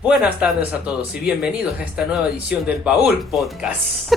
Buenas tardes a todos y bienvenidos a esta nueva edición del Baúl Podcast.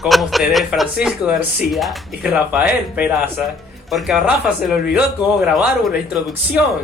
Con ustedes Francisco García y Rafael Peraza. Porque a Rafa se le olvidó cómo grabar una introducción.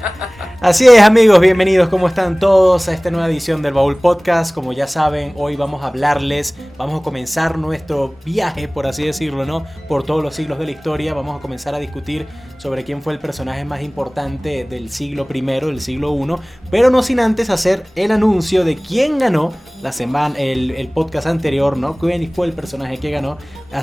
Así es, amigos, bienvenidos. ¿Cómo están todos a esta nueva edición del Baúl Podcast? Como ya saben, hoy vamos a hablarles, vamos a comenzar nuestro viaje, por así decirlo, ¿no? Por todos los siglos de la historia. Vamos a comenzar a discutir sobre quién fue el personaje más importante del siglo I, del siglo I, pero no sin antes hacer el anuncio de quién ganó la semana, el, el podcast anterior, ¿no? ¿Quién fue el personaje que ganó? Ha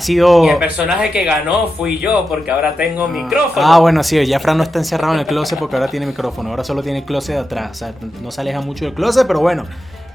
sido. Y el personaje que ganó fui yo, porque ahora tengo Ah. micrófono. Ah, bueno, sí, ya Fran no está encerrado en el closet porque ahora tiene micrófono. Ahora solo tiene el closet de atrás. O sea, no se aleja mucho del closet, pero bueno.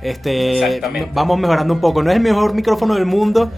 Este, Exactamente. vamos mejorando un poco. No es el mejor micrófono del mundo.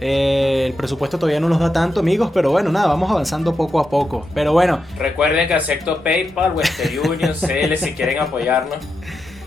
eh, el presupuesto todavía no nos da tanto, amigos. Pero bueno, nada, vamos avanzando poco a poco. Pero bueno, Recuerden que acepto PayPal, Western Union, CL si quieren apoyarnos.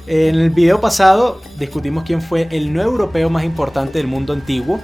en el video pasado discutimos quién fue el no europeo más importante del mundo antiguo.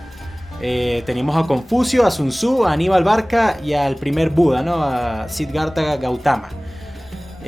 Eh, teníamos a Confucio, a Sun Tzu, a Aníbal Barca y al primer Buda, ¿no? A Siddhartha Gautama.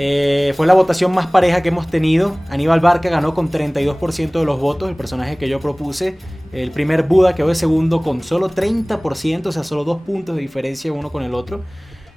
Eh, fue la votación más pareja que hemos tenido. Aníbal Barca ganó con 32% de los votos, el personaje que yo propuse. El primer Buda quedó de segundo con solo 30%, o sea, solo dos puntos de diferencia uno con el otro.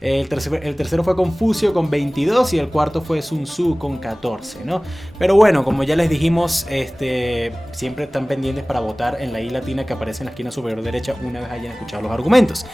El tercero, fue Confucio con 22 y el cuarto fue Sun Tzu con 14, ¿no? Pero bueno, como ya les dijimos, este, siempre están pendientes para votar en la I latina que aparece en la esquina superior derecha una vez hayan escuchado los argumentos.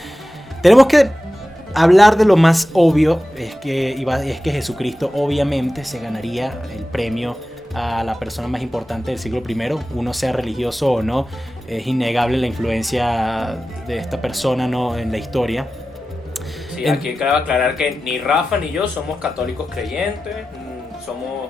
Tenemos que hablar de lo más obvio, es que, es que Jesucristo obviamente se ganaría el premio a la persona más importante del siglo I, uno sea religioso o no, es innegable la influencia de esta persona ¿no? en la historia. Sí, En- aquí cabe aclarar que ni Rafa ni yo somos católicos creyentes, mm, somos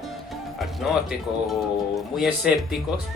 agnósticos, muy escépticos,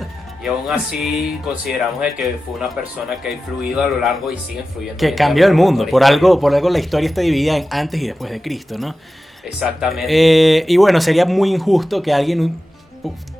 y aún así consideramos de que fue una persona que ha influido a lo largo y sigue influyendo. Que cambió el mundo, por algo, por algo la historia está dividida en antes y después de Cristo, ¿no? Exactamente. Eh, y bueno, sería muy injusto que alguien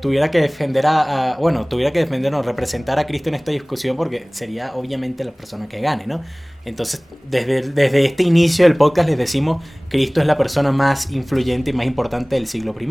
tuviera que defender a, a- bueno, tuviera que defender o representar a Cristo en esta discusión porque sería obviamente la persona que gane, ¿no? Entonces, desde, desde este inicio del podcast les decimos, Cristo es la persona más influyente y más importante del siglo I.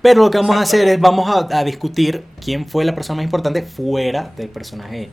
Pero lo que vamos a hacer es, vamos a, a discutir quién fue la persona más importante fuera del personaje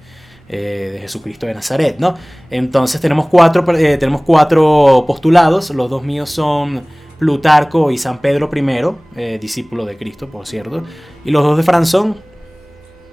eh, de Jesucristo de Nazaret, ¿no? Entonces tenemos cuatro, eh, tenemos cuatro postulados, los dos míos son Plutarco y San Pedro I, eh, discípulo de Cristo, por cierto, y los dos de Fran son,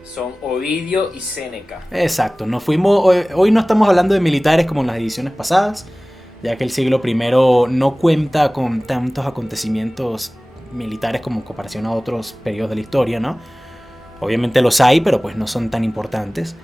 Son Ovidio y Séneca. exacto, nos fuimos, hoy, hoy no estamos hablando de militares como en las ediciones pasadas, ya que el siglo I no cuenta con tantos acontecimientos militares como en comparación a otros periodos de la historia, ¿no? Obviamente los hay, pero pues no son tan importantes.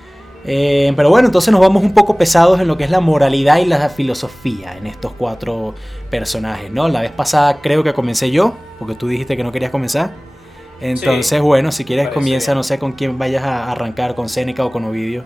Eh, pero bueno, entonces nos vamos un poco pesados en lo que es la moralidad y la filosofía en estos cuatro personajes, ¿no? La vez pasada creo que comencé yo, porque tú dijiste que no querías comenzar. Entonces, Sí, bueno, si quieres comienza, bien. no sé con quién vayas a arrancar, con Seneca o con Ovidio.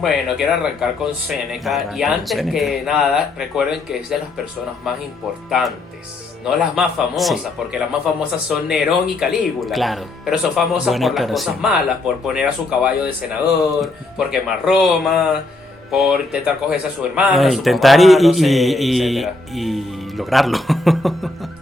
Bueno, quiero arrancar con. Arranca y antes que nada, recuerden que es de las personas más importantes. No las más famosas, Sí. porque las más famosas son Nerón y Calígula. Claro. Pero son famosas Buena por las cosas malas, por poner a su caballo de senador, por quemar Roma, por intentar cogerse a su hermana. No, a su intentar mamá, y, no y- sé, y- etcétera. y lograrlo.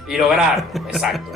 Y lograrlo, exacto.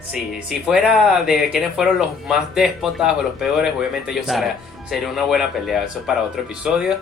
Sí, si fuera de quiénes fueron los más déspotas o los peores, obviamente yo Claro. sería, sería una buena pelea. Eso es para otro episodio.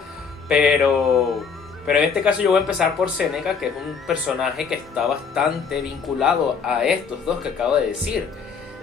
Pero, pero en este caso yo voy a empezar por Seneca, que es un personaje que está bastante vinculado a estos dos que acabo de decir.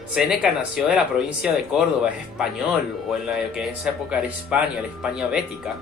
Seneca nació de la provincia de Córdoba, es español, o en la que en esa época era Hispania, la España bética.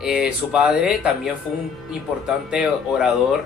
Eh, su padre también fue un importante orador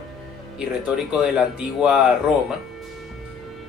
y retórico de la antigua Roma,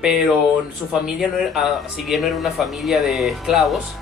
pero su familia, ah, si bien no era una familia de esclavos,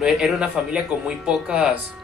era una familia con muy pocas,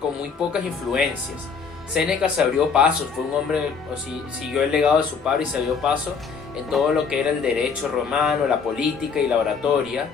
con muy pocas influencias. Séneca se abrió paso, fue un hombre, o si, siguió el legado de su padre y se abrió paso en todo lo que era el derecho romano, la política y la oratoria.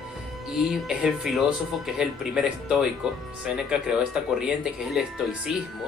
Y es el filósofo que es el primer estoico. Séneca creó esta corriente que es el estoicismo,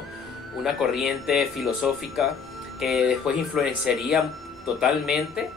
una corriente filosófica que después influenciaría totalmente.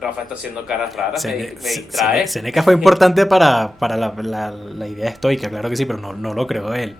Rafa está haciendo caras raras, me, Sene- me distrae. Sene- Seneca fue importante para, para la, la- la idea estoica, claro que sí, pero no, no lo creó él.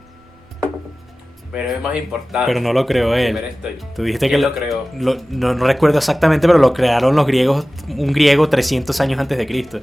Pero es más importante. Pero no lo creó él. estoico. Tú dijiste que ¿Quién lo, lo creó? lo- no, no recuerdo exactamente, pero lo crearon los griegos, un griego 300 años antes de Cristo.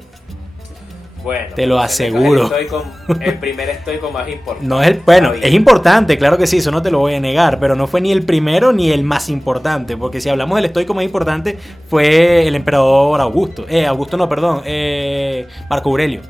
Bueno, Te lo aseguro. El, estoico- el primer estoico más importante. No es el, bueno, es importante, claro que sí, eso no te lo voy a negar, pero no fue ni el primero ni el más importante, porque si hablamos del estoico más importante fue el emperador Augusto, eh, Augusto no, perdón, eh, Marco Aurelio.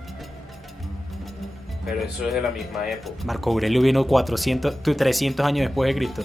Pero eso es de la misma época. Marco Aurelio vino 400, tu- 300 años después de Cristo.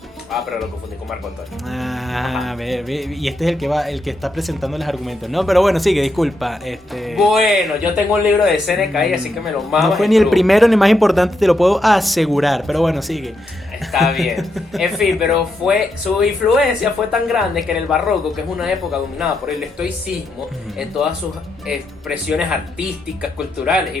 Ah, pero lo confundí con Marco Antonio. Ah, ve, ve, y este es el que va, el que está presentando los argumentos. No, pero bueno, sigue, disculpa. Este, Bueno, yo tengo un libro de Seneca ahí, así que me lo mamas. no fue ni el primero ni más importante, te lo puedo asegurar. Pero bueno, sigue. Está bien. En fin, pero fue su influencia fue tan grande que en el barroco, que es una época dominada por el estoicismo, en todas sus expresiones artísticas, culturales y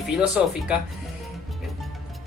filosóficas,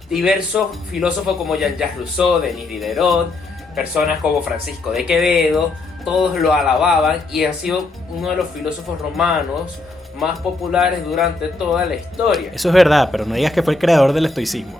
diversos filósofos como Jean-Jacques Rousseau, Denis Diderot, personas como Francisco de Quevedo, todos lo alababan y ha sido uno de los filósofos romanos más populares durante toda la historia. Eso es verdad, pero no digas que fue el creador del estoicismo.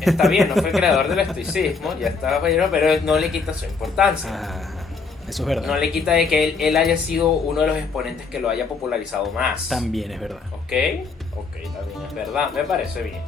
Está bien, no fue el creador del estoicismo, ya estaba pero no le quita su importancia. Ah, eso es verdad. No le quita de que él, él haya sido uno de los exponentes que lo haya popularizado más. También es verdad. ¿Ok? Ok, también es verdad, me parece bien.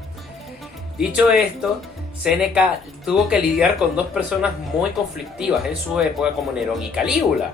Dicho esto, Séneca tuvo que lidiar con dos personas muy conflictivas en su época como Nerón y Calígula.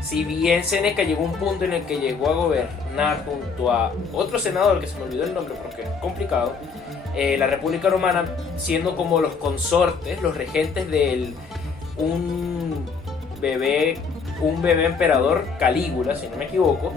Si bien Séneca llegó a un punto en el que llegó a gobernar junto a otro senador, que se me olvidó el nombre porque es complicado, eh, la República Romana siendo como los consortes, los regentes de un bebé, un bebé emperador Calígula, si no me equivoco,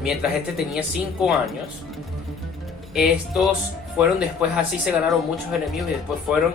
mientras este tenía 5 años. Estos fueron después así se ganaron muchos enemigos y después fueron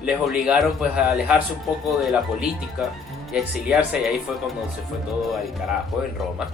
les obligaron pues a alejarse un poco de la política y a exiliarse y ahí fue cuando se fue todo al carajo en Roma.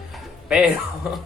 Pero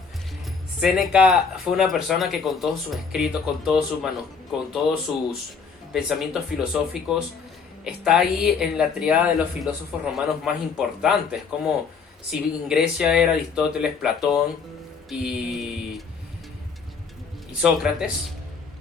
Séneca fue una persona que con todos sus escritos, con todos sus manos, con todos sus pensamientos filosóficos está ahí en la triada de los filósofos romanos más importantes, como si en Grecia era Aristóteles, Platón y, y Sócrates,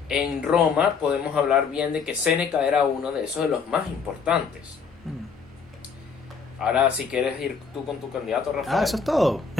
en Roma podemos hablar bien de que Séneca era uno de esos de los más importantes. Mm. Ahora, si quieres ir tú con tu candidato, Rafael. Ah, eso es todo.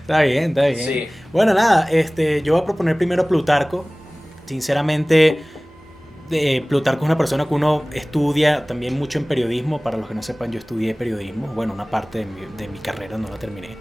está bien, está bien. Sí. Bueno, nada, este, yo voy a proponer primero a Plutarco. Sinceramente, eh, Plutarco es una persona que uno estudia también mucho en periodismo. Para los que no sepan, yo estudié periodismo. Bueno, una parte de mi, de mi carrera no la terminé.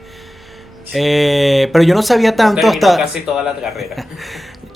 Eh, pero yo no sabía tanto Terminó hasta... casi toda la carrera.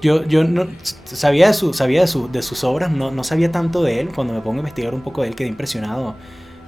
Yo, yo no sabía de, su, sabía de, su- de sus obras, no, no sabía tanto de él. Cuando me pongo a investigar un poco de él, quedé impresionado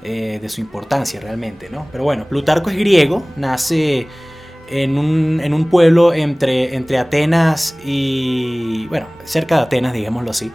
eh, de su importancia realmente, ¿no? Pero bueno, Plutarco es griego, nace en un, en un pueblo entre, entre Atenas y. bueno, cerca de Atenas, digámoslo así.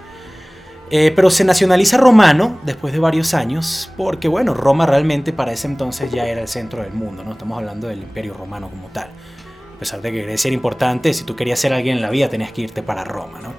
Eh, pero se nacionaliza romano después de varios años, porque bueno, Roma realmente para ese entonces ya era el centro del mundo, ¿no? Estamos hablando del imperio romano como tal. A pesar de que Grecia era importante, si tú querías ser alguien en la vida tenías que irte para Roma, ¿no?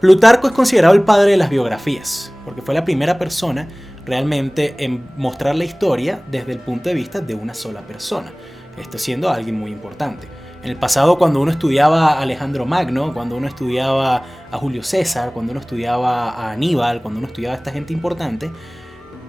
Plutarco es considerado el padre de las biografías, porque fue la primera persona realmente en mostrar la historia desde el punto de vista de una sola persona, esto siendo alguien muy importante. En el pasado, cuando uno estudiaba a Alejandro Magno, cuando uno estudiaba a Julio César, cuando uno estudiaba a Aníbal, cuando uno estudiaba a esta gente importante,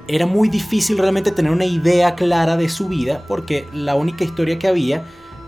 era muy difícil realmente tener una idea clara de su vida, porque la única historia que había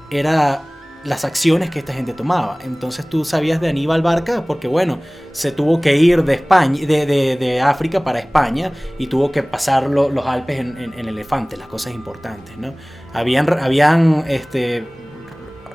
era las acciones que esta gente tomaba. Entonces tú sabías de Aníbal Barca porque, bueno, se tuvo que ir de España, de, de- de África para España y tuvo que pasar lo- los Alpes en, en- elefantes, las cosas importantes, ¿no? Habían, habían, este,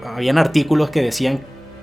habían artículos que decían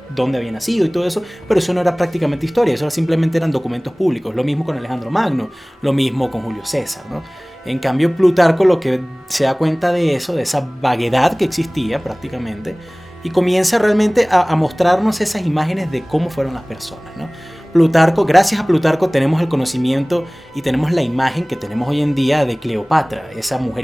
dónde había nacido y todo eso, pero eso no era prácticamente historia, eso simplemente eran documentos públicos. Lo mismo con Alejandro Magno, lo mismo con Julio César, ¿no? En cambio, Plutarco lo que se da cuenta de eso, de esa vaguedad que existía prácticamente, y comienza realmente a, a mostrarnos esas imágenes de cómo fueron las personas, ¿no? Plutarco, gracias a Plutarco tenemos el conocimiento y tenemos la imagen que tenemos hoy en día de Cleopatra, esa mujer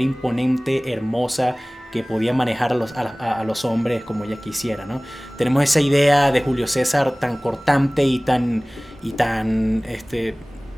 imponente, hermosa, que podía manejar a los, a, a- los hombres como ella quisiera, ¿no? Tenemos esa idea de Julio César tan cortante y tan, y tan este,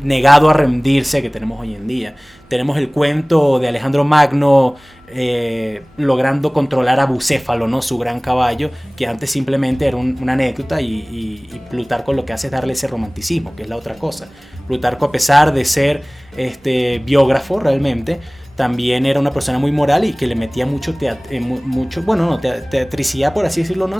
negado a rendirse que tenemos hoy en día. Tenemos el cuento de Alejandro Magno eh, logrando controlar a Bucéfalo, ¿no? su gran caballo, que antes simplemente era una anécdota y, y, Plutarco lo que hace es darle ese romanticismo, que es la otra cosa. Plutarco a pesar de ser este, biógrafo realmente, también era una persona muy moral y que le metía mucho, eh, mucho bueno, no, teatricidad por así decirlo, no,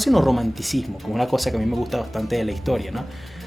sino romanticismo, como una cosa que a mí me gusta bastante de la historia, ¿no?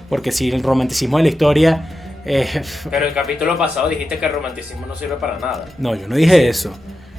Porque si el romanticismo de la historia... Eh, Pero el capítulo pasado dijiste que el romanticismo no sirve para nada. No, yo no dije eso.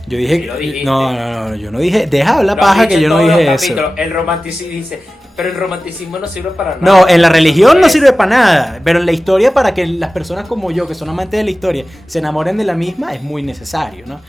Yo dije, no, no, no, yo no dije, deja hablar paja que yo no dije eso. El romanticismo dice, pero el romanticismo no sirve para nada. No, en la religión no sirve para nada, pero en la historia para que las personas como yo, que son amantes de la historia, se enamoren de la misma es muy necesario, ¿no?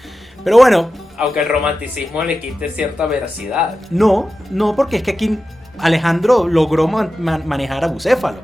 Pero bueno, aunque el romanticismo le quite cierta veracidad. No, no, porque es que aquí Alejandro logró manejar a Bucéfalo.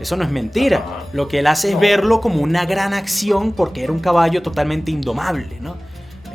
Eso no es mentira. Lo que él hace es verlo como una gran acción porque era un caballo totalmente indomable, ¿no?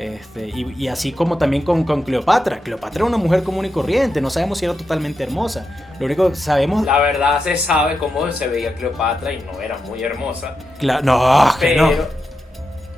Este, y, así como también con, con, Cleopatra. Cleopatra era una mujer común y corriente, no sabemos si era totalmente hermosa. Lo único que sabemos... La verdad se sabe cómo se veía Cleopatra y no era muy hermosa. no, pero... No,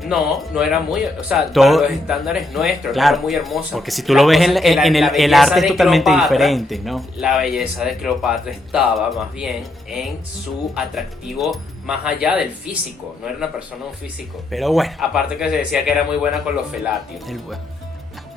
no era muy, o sea, Todo, los estándares nuestros, claro, era muy hermosa. Porque si tú lo ves en, el, el, arte es totalmente diferente, ¿no? La belleza de Cleopatra estaba más bien en su atractivo más allá del físico, no era una persona un físico. Pero bueno. Aparte que se decía que era muy buena con los felatios. El bueno.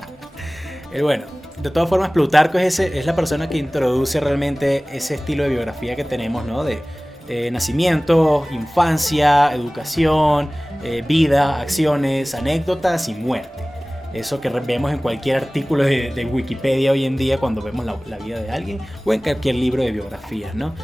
el bueno. De todas formas, Plutarco es, ese, es la persona que introduce realmente ese estilo de biografía que tenemos, ¿no? De, eh, nacimiento, infancia, educación, eh, vida, acciones, anécdotas y muerte. Eso que vemos en cualquier artículo de, Wikipedia hoy en día cuando vemos la, vida de alguien o en cualquier libro de biografías, ¿no?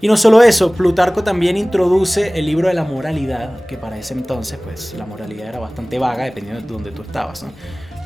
Y no solo eso, Plutarco también introduce el libro de la moralidad, que para ese entonces, pues la moralidad era bastante vaga dependiendo de donde tú estabas, ¿no?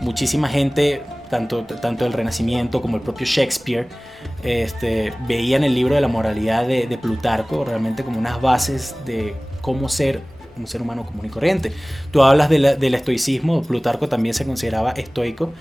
Muchísima gente tanto, tanto el Renacimiento como el propio Shakespeare, este, veían el libro de la moralidad de, Plutarco realmente como unas bases de cómo ser un ser humano común y corriente. Tú hablas del estoicismo, Plutarco también se consideraba estoico.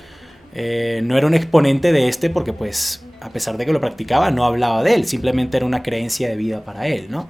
Eh, no era un exponente de este porque pues a pesar de que lo practicaba no hablaba de él, simplemente era una creencia de vida para él, ¿no?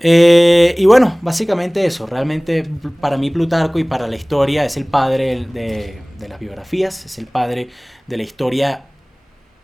Eh, y bueno, básicamente eso. Realmente para mí Plutarco y para la historia es el padre de, las biografías, es el padre de la historia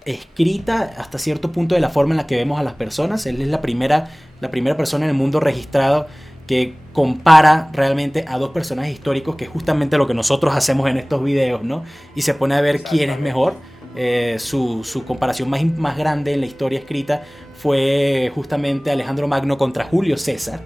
escrita hasta cierto punto de la forma en la que vemos a las personas. Él es la primera, la primera persona en el mundo registrado que compara realmente a dos personajes históricos, que es justamente lo que nosotros hacemos en estos videos, ¿no? Y se pone a ver quién es mejor. Eh, su, su, comparación más, más grande en la historia escrita fue justamente Alejandro Magno contra Julio César.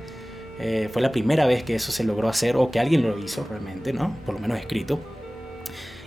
Eh, fue la primera vez que eso se logró hacer o que alguien lo hizo realmente, ¿no? Por lo menos escrito.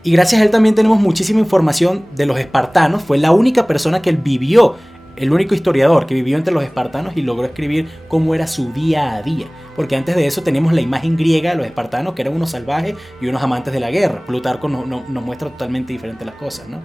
Y gracias a él también tenemos muchísima información de los espartanos. Fue la única persona que él vivió, el único historiador que vivió entre los espartanos y logró escribir cómo era su día a día. Porque antes de eso tenemos la imagen griega de los espartanos, que eran unos salvajes y unos amantes de la guerra. Plutarco nos no, muestra totalmente diferentes las cosas, ¿no?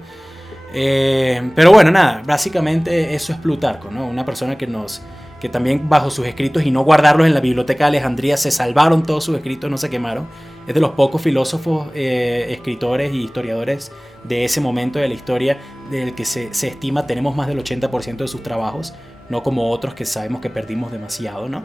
Eh, pero bueno, nada, básicamente eso es Plutarco, ¿no? Una persona que nos que también bajo sus escritos y no guardarlos en la biblioteca de Alejandría se salvaron todos sus escritos, no se quemaron. Es de los pocos filósofos, eh, escritores y historiadores de ese momento de la historia del que se, se estima tenemos más del 80% de sus trabajos, no como otros que sabemos que perdimos demasiado, ¿no?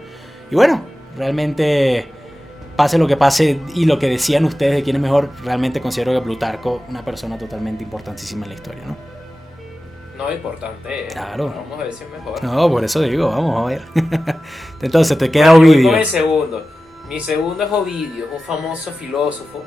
Y bueno, realmente pase lo que pase y lo que decían ustedes de quién es mejor, realmente considero que Plutarco una persona totalmente importantísima en la historia, ¿no? No, importante. Claro. Vamos a ver si es mejor. No, por eso digo, vamos a ver. Entonces, te queda Ovidio. Mi segundo. Mi segundo es Ovidio, un famoso filósofo.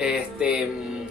Este, mm,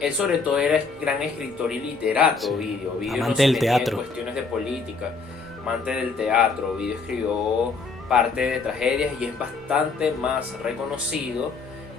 él sobre todo era gran escritor y literato, Ovidio. Ovidio amante del teatro. cuestiones de política, amante del teatro. Ovidio escribió parte de tragedias y es bastante más reconocido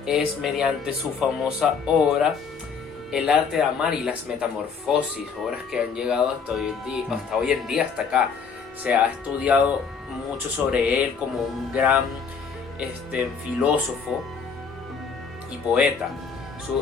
es mediante su famosa obra El arte de amar y las metamorfosis, obras que han llegado hasta hoy en día, hasta, hoy en día, hasta acá. Se ha estudiado mucho sobre él como un gran este, filósofo y poeta.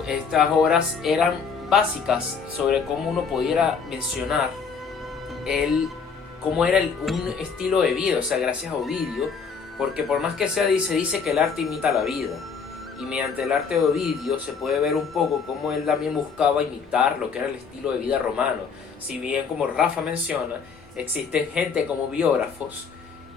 estas obras eran básicas sobre cómo uno pudiera mencionar el cómo era un estilo de vida, o sea, gracias a Ovidio, porque por más que sea, se dice que el arte imita la vida. Y mediante el arte de Ovidio se puede ver un poco cómo él también buscaba imitar lo que era el estilo de vida romano. Si bien, como Rafa menciona, existen gente como biógrafos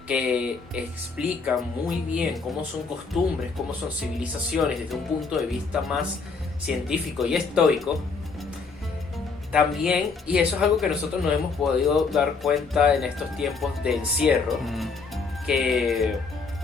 que explica muy bien cómo son costumbres, cómo son civilizaciones desde un punto de vista más científico y estoico, también, y eso es algo que nosotros no hemos podido dar cuenta en estos tiempos de encierro, mm. que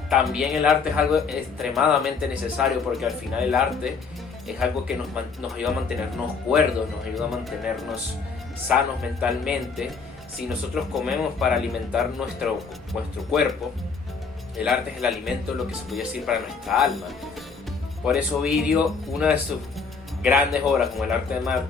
también el arte es algo extremadamente necesario porque al final el arte es algo que nos, nos ayuda a mantenernos cuerdos, nos ayuda a mantenernos sanos mentalmente. Si nosotros comemos para alimentar nuestro, nuestro cuerpo, el arte es el alimento, lo que se podría decir para nuestra alma. Por eso Ovidio, una de sus grandes obras como el arte de mar,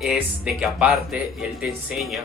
es de que aparte él te enseña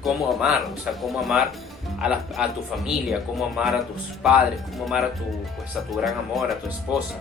cómo amar, o sea, cómo amar a, a, tu familia, cómo amar a tus padres, cómo amar a tu, pues, a tu gran amor, a tu esposa.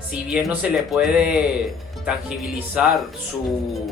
Si bien no se le puede tangibilizar su,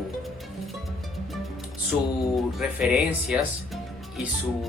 sus referencias y su,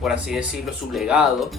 por así decirlo, su legado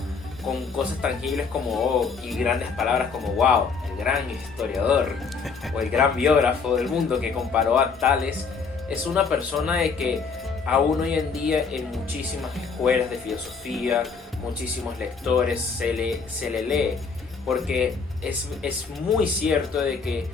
con cosas tangibles como oh, y grandes palabras como wow, el gran historiador o el gran biógrafo del mundo que comparó a Tales, es una persona de que aún hoy en día en muchísimas escuelas de filosofía, muchísimos lectores se le, se le lee, porque es, es muy cierto de que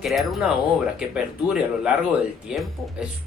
crear una obra que perdure a lo largo del tiempo es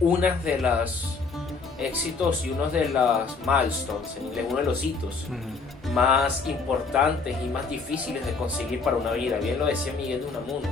una de las éxitos y uno de las milestones, uno de los hitos más importantes y más difíciles de conseguir para una vida. Bien lo decía Miguel de Unamuno.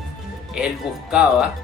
Él buscaba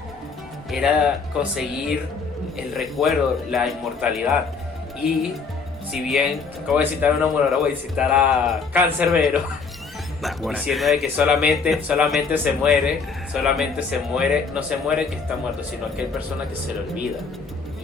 era conseguir el recuerdo, la inmortalidad. Y si bien acabo de citar a una ahora voy a citar a Cancerbero. Ah, diciendo de que solamente, solamente se muere, solamente se muere, no se muere que está muerto, sino aquella persona que se le olvida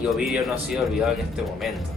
y Ovidio no ha sido olvidado en este momento.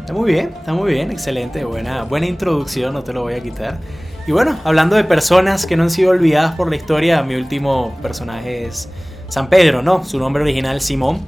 Está muy bien, está muy bien, excelente, buena, buena introducción, no te lo voy a quitar. Y bueno, hablando de personas que no han sido olvidadas por la historia, mi último personaje es San Pedro, ¿no? Su nombre original Simón.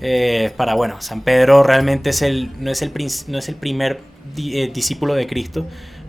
Eh, para bueno, San Pedro realmente es el, no, es el, no es el primer eh, discípulo de Cristo,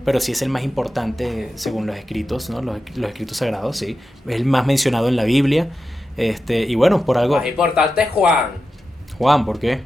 pero sí es el más importante según los escritos, ¿no? Los, los, escritos sagrados, sí. Es el más mencionado en la Biblia. Este, y bueno, por algo. Más importante es Juan. Juan, ¿por qué?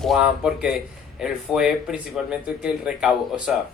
Juan, porque él fue principalmente el que el recabó, o sea,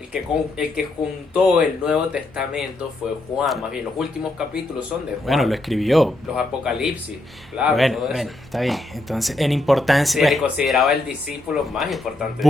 el que, el que juntó el Nuevo Testamento fue Juan, más bien los últimos capítulos son de Juan. Bueno, lo escribió. Los Apocalipsis, claro. Bueno, bueno está bien. Entonces, en importancia... Se le consideraba el discípulo más importante.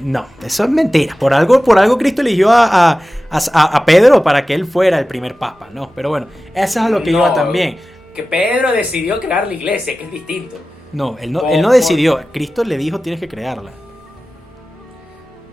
No, eso es mentira. Por algo, por algo Cristo eligió a, a, a, Pedro para que él fuera el primer papa, ¿no? Pero bueno, eso es a lo que iba también. Que Pedro decidió crear la iglesia, que es distinto. No, él no, él no decidió. Cristo le dijo tienes que crearla.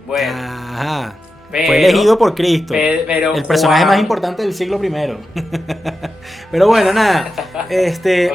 Bueno. Fue elegido por Cristo. el personaje más importante del siglo I. pero bueno, nada. Este,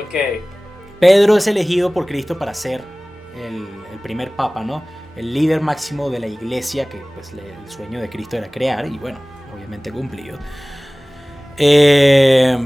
Pedro es elegido por Cristo para ser el, primer papa, ¿no? El líder máximo de la iglesia, que pues el sueño de Cristo era crear, y bueno, obviamente cumplido. Eh,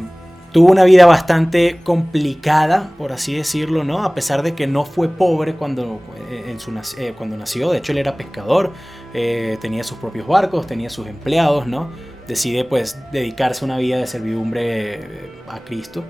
tuvo una vida bastante complicada, por así decirlo, ¿no? A pesar de que no fue pobre cuando, eh, en su, eh, cuando nació, de hecho él era pescador, eh, tenía sus propios barcos, tenía sus empleados, ¿no? Decide pues dedicarse una vida de servidumbre a Cristo.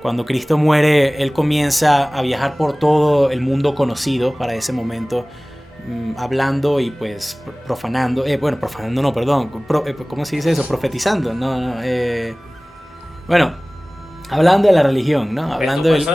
Cuando Cristo muere, él comienza a viajar por todo el mundo conocido para ese momento, mm, hablando y pues profanando, bueno, profanando no, perdón, ¿cómo se dice eso? Profetizando, no, no, bueno, hablando de la religión, ¿no? Hablando, del,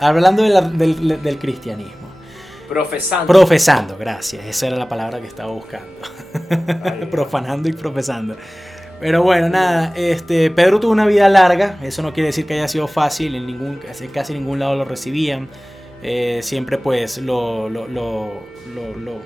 hablando del, cristianismo. Profesando. Profesando, gracias. Esa era la palabra que estaba buscando. Profanando y profesando. Pero bueno, nada, este, Pedro tuvo una vida larga, eso no quiere decir que haya sido fácil, en ningún, casi ningún lado lo recibían, eh, siempre pues lo, lo, lo, lo,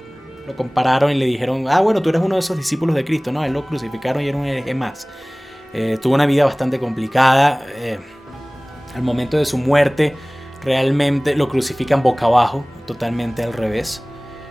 compararon y le dijeron, ah bueno, tú eres uno de esos discípulos de Cristo, ¿no? Él lo crucificaron y era un hereje más. Eh, tuvo una vida bastante complicada. Eh, al momento de su muerte, realmente lo crucifican boca abajo, totalmente al revés.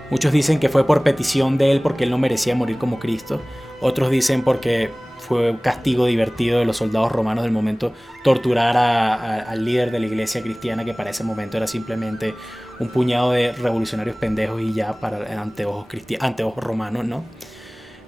Muchos dicen que fue por petición de él porque él no merecía morir como Cristo. Otros dicen porque fue un castigo divertido de los soldados romanos del momento torturar al líder de la iglesia cristiana que para ese momento era simplemente un puñado de revolucionarios pendejos y ya para anteojos, anteojos romanos, ¿no?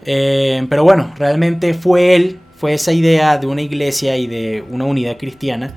Eh, pero bueno, realmente fue él fue esa idea de una iglesia y de una unidad cristiana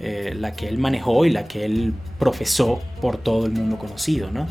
eh, la que él manejó y la que él profesó por todo el mundo conocido. ¿no?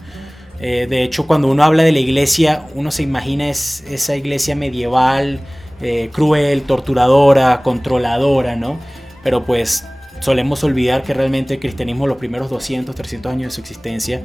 Eh, de hecho, cuando uno habla de la iglesia, uno se imagina es, esa iglesia medieval, eh, cruel, torturadora, controladora, ¿no? Pero pues solemos olvidar que realmente el cristianismo los primeros 200, 300 años de su existencia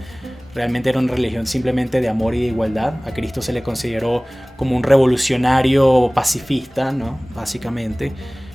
realmente era una religión simplemente de amor y de igualdad. A Cristo se le consideró como un revolucionario pacifista, ¿no? Básicamente.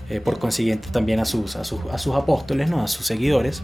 Eh, por consiguiente también a sus, a sus, a sus apóstoles, ¿no? A sus seguidores.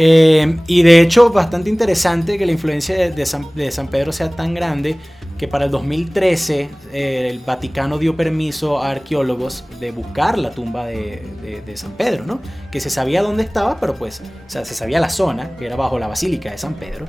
Eh, y de hecho, bastante interesante que la influencia de, San, Pedro sea tan grande que para el 2013 eh, el Vaticano dio permiso a arqueólogos de buscar la tumba de, San Pedro, ¿no? Que se sabía dónde estaba, pero pues, o sea, se sabía la zona, que era bajo la Basílica de San Pedro.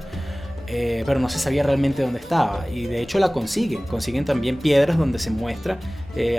Eh, pero no se sabía realmente dónde estaba. Y de hecho la consiguen. Consiguen también piedras donde se muestra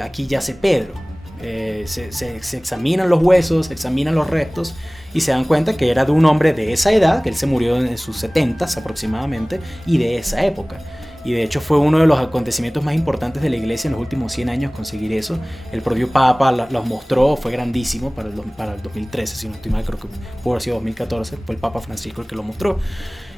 aquí yace Pedro. Se, se, examinan los huesos, se examinan los restos y se dan cuenta que era de un hombre de esa edad, que él se murió en sus 70 aproximadamente, y de esa época. Y de hecho fue uno de los acontecimientos más importantes de la iglesia en los últimos 100 años conseguir eso. El propio Papa los mostró, fue grandísimo para el, para el 2013, si no estoy mal, creo que pudo sido 2014, fue el Papa Francisco el que lo mostró.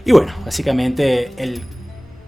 Y bueno, básicamente el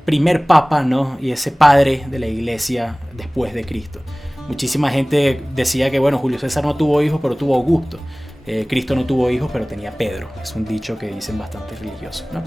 primer Papa, ¿no? Y ese padre de la iglesia después de Cristo. Muchísima gente decía que, bueno, Julio César no tuvo hijos, pero tuvo Augusto. Eh, Cristo no tuvo hijos, pero tenía Pedro. Es un dicho que dicen bastante religiosos. ¿no?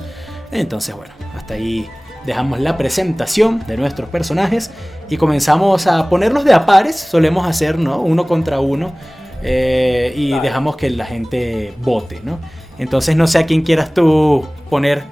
Entonces, bueno, hasta ahí dejamos la presentación de nuestros personajes y comenzamos a ponerlos de a pares. Solemos hacer ¿no? uno contra uno eh, y dejamos que la gente vote. ¿no? Entonces, no sé a quién quieras tú poner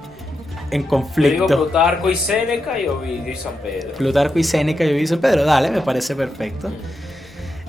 en conflicto. Yo digo Plutarco y Séneca y Ovidio y San Pedro. Plutarco y Séneca y Ovidio y San Pedro, dale, me parece perfecto.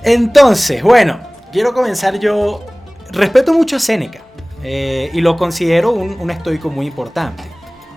Entonces, bueno, quiero comenzar yo respeto mucho a Seneca eh, y lo considero un, estoico muy importante.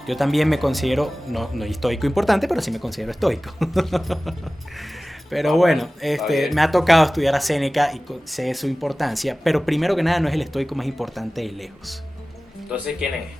Yo también me considero, no, no estoico importante, pero sí me considero estoico. pero bueno, este, me ha tocado estudiar a Seneca y sé su importancia, pero primero que nada no es el estoico más importante de lejos. Entonces, ¿quién es?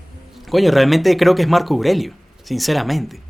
Coño, realmente creo que es Marco Aurelio, sinceramente.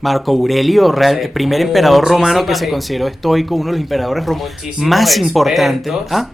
Marco Aurelio, real, el primer emperador romano que se consideró estoico, uno de los emperadores romanos más importantes. ¿Ah?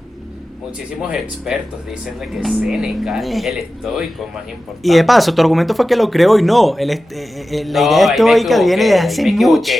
Muchísimos expertos dicen de que Seneca es el estoico más importante. Y de paso, tu argumento fue que lo creó y no. El eh, eh, la idea estoica viene de hace mucho.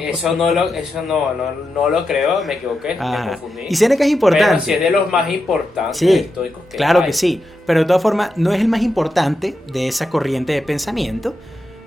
Eso no lo, eso no, no, no lo creo, me equivoqué, me ah, confundí. Y Seneca es importante. Pero si es de los más importantes estoicos que Claro que sí, pero de todas formas no es el más importante de esa corriente de pensamiento.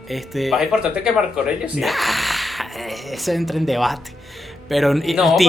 Este... Más importante que Marco Aurelio, sí. eso entra en debate. Pero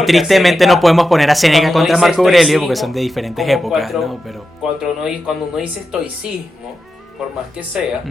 tristemente no podemos poner a Seneca contra Marco Aurelio porque son de diferentes épocas, ¿no? Pero... Cuando, uno, cuando uno dice estoicismo, por más que sea,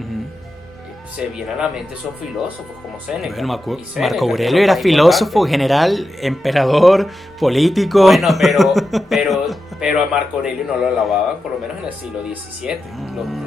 se viene a la mente son filósofos como Seneca. Marco Aurelio era filósofo, general, emperador, político. Bueno, pero, pero, pero a Marco Aurelio no lo alababan, por lo menos en el siglo XVII,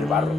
el barroco.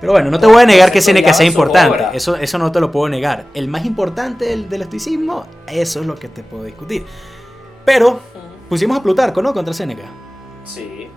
Pero bueno, no te voy a negar que Seneca sea importante. Eso, eso no te lo puedo negar. El más importante del, del estoicismo, eso es lo que te puedo discutir. Pero pusimos a Plutarco, ¿no? Contra Seneca. Sí.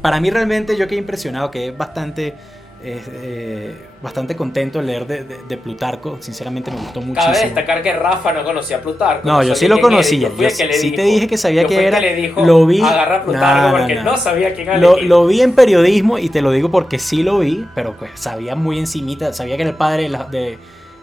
Para mí realmente yo quedé impresionado, que es bastante eh, bastante contento de leer de, Plutarco. Sinceramente me gustó mucho. Cabe destacar que Rafa no conocía a Plutarco. No, yo sí lo conocía. Yo, sí te dije que sabía que era. lo vi. Agarra Plutarco porque no, sabía quién era. Lo, vi en periodismo y te lo digo porque sí lo vi, pero pues sabía muy encimita. Sabía que era el padre de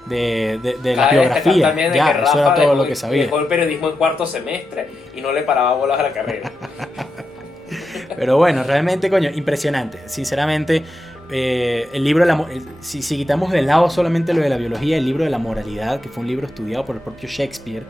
de, de, la biografía. Ya, eso era todo lo que sabía. Dejó el periodismo en cuarto semestre y no le paraba bolas a la carrera. Pero bueno, realmente, coño, impresionante. Sinceramente, eh, el libro de la, si, quitamos de lado solamente lo de la biología, el libro de la moralidad, que fue un libro estudiado por el propio Shakespeare,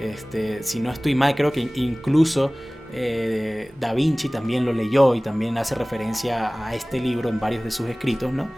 este, si no estoy mal, creo que incluso eh, Da Vinci también lo leyó y también hace referencia a este libro en varios de sus escritos, ¿no?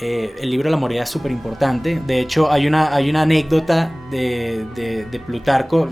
Eh, el libro de la moralidad es súper importante. De hecho, hay una, hay una anécdota de, de, Plutarco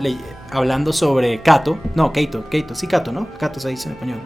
hablando sobre Cato. No, Cato, Cato, sí, Cato, ¿no? Cato se dice en español.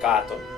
Cato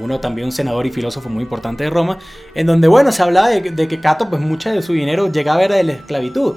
uno también un senador y filósofo muy importante de Roma, en donde, bueno, se hablaba de, que Cato, pues mucha de su dinero llegaba a ver de la esclavitud.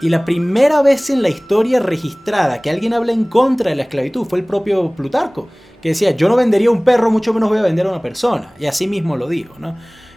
Y la primera vez en la historia registrada que alguien habla en contra de la esclavitud fue el propio Plutarco, que decía, yo no vendería un perro, mucho menos voy a vender a una persona. Y así mismo lo dijo, ¿no?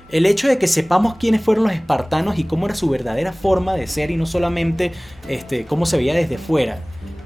El hecho de que sepamos quiénes fueron los espartanos y cómo era su verdadera forma de ser y no solamente este, cómo se veía desde fuera,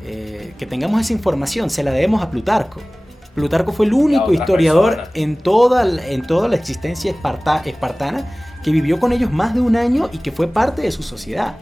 eh, que tengamos esa información, se la debemos a Plutarco. Plutarco fue el único historiador en toda, en toda la existencia espartana que vivió con ellos más de un año y que fue parte de su sociedad.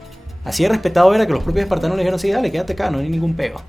Así de respetado era que los propios espartanos le dijeron, sí, dale, quédate acá, no hay ningún peo.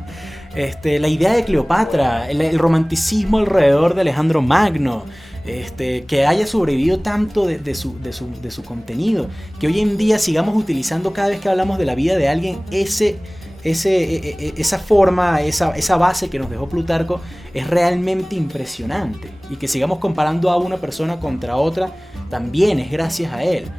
este, la idea de Cleopatra, el, romanticismo alrededor de Alejandro Magno, este, que haya sobrevivido tanto de, su, de, su, de, su, contenido, que hoy en día sigamos utilizando cada vez que hablamos de la vida de alguien ese, e, e, e, esa forma, esa, esa base que nos dejó Plutarco, es realmente impresionante. Y que sigamos comparando a una persona contra otra, también es gracias a él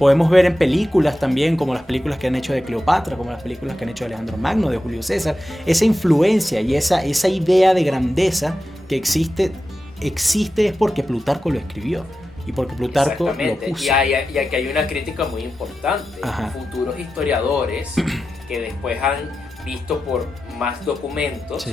podemos ver en películas también, como las películas que han hecho de Cleopatra, como las películas que han hecho de Alejandro Magno, de Julio César, esa influencia y esa, esa idea de grandeza que existe, existe es porque Plutarco lo escribió. Y porque Plutarco lo puso. Y, hay, y aquí hay una crítica muy importante. Futuros historiadores que después han visto por más documentos,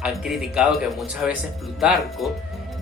han criticado que muchas veces Plutarco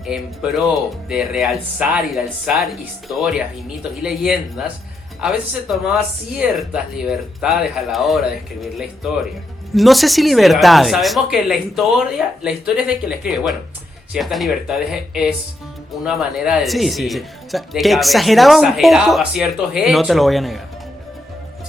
en pro de realzar y de alzar historias y mitos y leyendas, a veces se tomaba ciertas libertades a la hora de escribir la historia. No sé si libertades. sabemos que la historia, la historia es de que la escribe. Bueno, ciertas libertades es una manera de decir. Sí, sí, sí. que, exageraba un poco. ciertos hechos. No te lo voy a negar.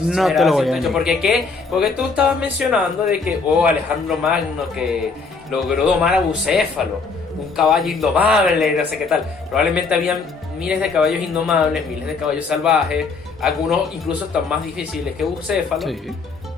No te lo voy a negar. Porque, ¿qué? Porque tú estabas mencionando de que, oh, Alejandro Magno que logró domar a Bucéfalo un caballo indomable, no sé qué tal. Probablemente habían miles de caballos indomables, miles de caballos salvajes, algunos incluso están más difíciles que Bucéfalo.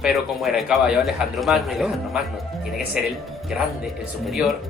Pero como era el caballo Alejandro Magno, y Alejandro Magno tiene que ser el grande, el superior,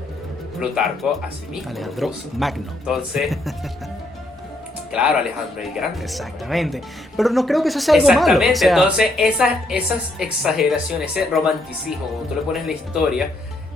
Plutarco así mismo. Alejandro Magno. Entonces, claro, Alejandro el grande. Exactamente. Pero no creo que eso sea algo Exactamente. Entonces, esas, esas exageraciones, ese romanticismo, como tú le pones la historia,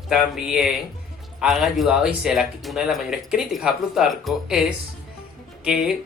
también han ayudado y la, una de las mayores críticas a Plutarco es que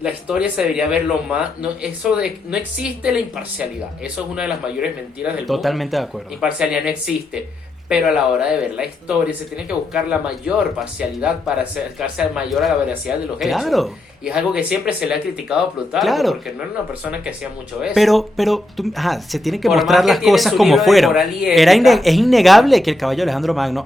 la historia se debería ver lo más no eso de no existe la imparcialidad eso es una de las mayores mentiras del totalmente de acuerdo imparcialidad no existe pero a la hora de ver la historia se tiene que buscar la mayor parcialidad para acercarse al mayor a la veracidad de los hechos. Claro. Y es algo que siempre se le ha criticado a Plutarco, porque no era una persona que hacía mucho eso. Pero, pero ajá, se tienen que mostrar las cosas como fueron. Era es innegable que el caballo Alejandro Magno,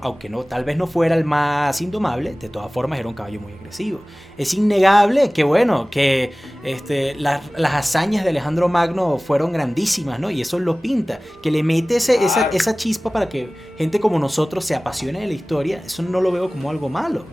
aunque no, tal vez no fuera el más indomable, de todas formas era un caballo muy agresivo. Es innegable que, bueno, que este, las, hazañas de Alejandro Magno fueron grandísimas, ¿no? Y eso lo pinta, que le mete ese, esa, esa chispa para que gente como nosotros se apasione de la historia, eso no lo veo como algo malo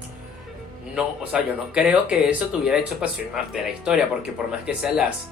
no, o sea, yo no creo que eso te hubiera hecho apasionarte de la historia, porque por más que sean las,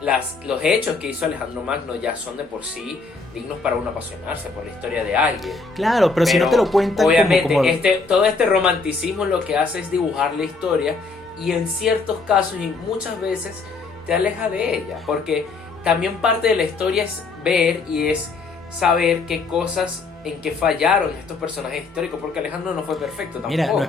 las, los hechos que hizo Alejandro Magno ya son de por sí dignos para uno apasionarse por la historia de alguien. Claro, pero, si no te lo cuentan obviamente Este, todo este romanticismo lo que hace es dibujar la historia y en ciertos casos y muchas veces te aleja de ella, porque también parte de la historia es ver y es saber qué cosas en que fallaron estos personajes históricos, porque Alejandro no fue perfecto tampoco. Mira, no es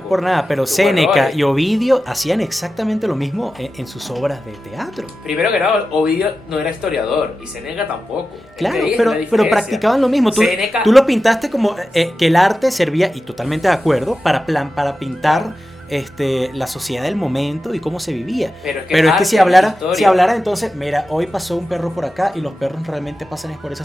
por nada, pero Séneca y Ovidio hacían exactamente lo mismo en, sus obras de teatro. Primero que nada, Ovidio no era historiador y Séneca tampoco. Claro, pero, pero practicaban lo mismo. Tú, tú lo pintaste como eh, que el arte servía, y totalmente de acuerdo, para, plan, para pintar este, la sociedad del momento y cómo se vivía. Pero es que, si hablara, si hablara entonces, mira, hoy pasó un perro por acá y los perros realmente pasan por esa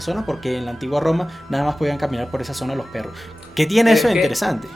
zona porque en la antigua Roma nada más podían caminar por esa zona los perros. ¿Qué tiene eso de interesante?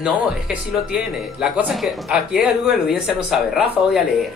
No, es que sí lo tiene. La cosa es que aquí hay algo que la audiencia no sabe. Rafa odia leer.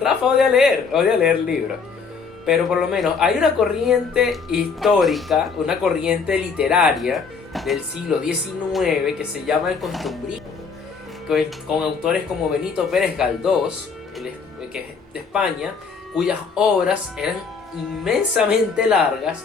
Rafa odia leer, odia leer libros. Pero por lo menos hay una corriente histórica, una corriente literaria del siglo XIX que se llama el costumbrismo con autores como Benito Pérez Galdós, que es de España, cuyas obras eran inmensamente largas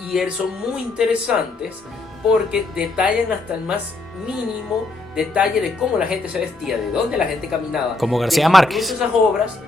y son muy interesantes porque detallan hasta el más mínimo detalle de cómo la gente se vestía, de dónde la gente caminaba. Como García Márquez. esas obras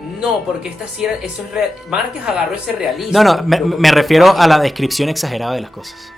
no, porque esta sí era, eso es real. Márquez agarró ese realismo. No, no, me refiero a la descripción exagerada de las cosas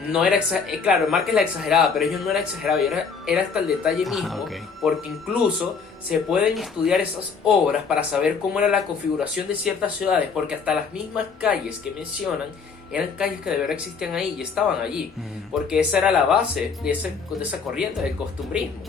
no era eh, claro, Márquez la exageraba, pero ellos no era exagerado, era, era hasta el detalle mismo, porque incluso se pueden estudiar esas obras para saber cómo era la configuración de ciertas ciudades, porque hasta las mismas calles que mencionan eran calles que de verdad existían ahí y estaban allí, porque esa era la base de, ese, de esa corriente del costumbrismo.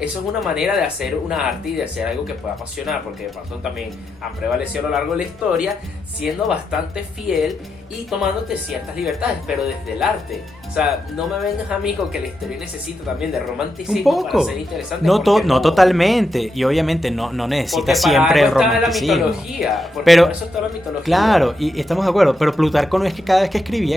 Eso es una manera de hacer una arte y de hacer algo que pueda apasionar, porque de pronto también han prevalecido a lo largo de la historia, siendo bastante fiel y tomándote ciertas libertades, pero desde el arte. O sea, no me vengas a mí con que la historia necesita también de romanticismo Un poco. para ser interesante. No, to- no totalmente. Y obviamente no, no necesita Porque para siempre el está la romanticismo. mitología. Porque Pero- eso está la mitología. Claro, y estamos de acuerdo, pero Plutarco no es que cada vez que escribía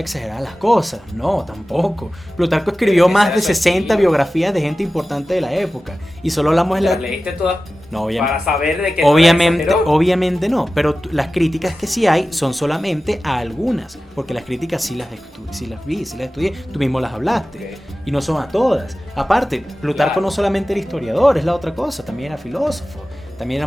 exageraba las cosas, no, tampoco. Plutarco escribió más de 60 atractivo. biografías de gente importante de la época, y solo hablamos de ¿Las la... leíste todas No, obviamente. para saber de qué Obviamente, obviamente no, pero las críticas que sí hay son solamente a algunas, porque las críticas sí las, sí las vi, sí las estudié, tú mismo las hablaste, Ok. y no son a todas. Aparte, Plutarco Claro. no solamente era historiador, es la otra cosa, también era filósofo, también era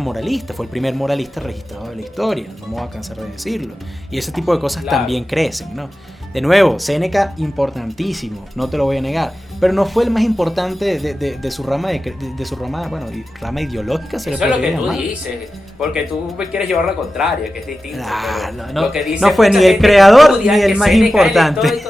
moralista, fue el primer moralista registrado de la historia, no me voy a cansar de decirlo. Y ese tipo de cosas Claro. también crecen, ¿no? De nuevo, Séneca importantísimo, no te lo voy a negar, pero no fue el más importante de, de- de su rama de, de- su rama, bueno, rama ideológica, se le Eso es lo que tú llamar. dices, porque tú quieres llevar la contraria, que es distinto. Ah, pero no, no, lo que dice no fue ni el creador ni el más el importante.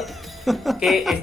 que es-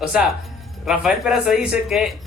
o sea, Rafael Peraza dice que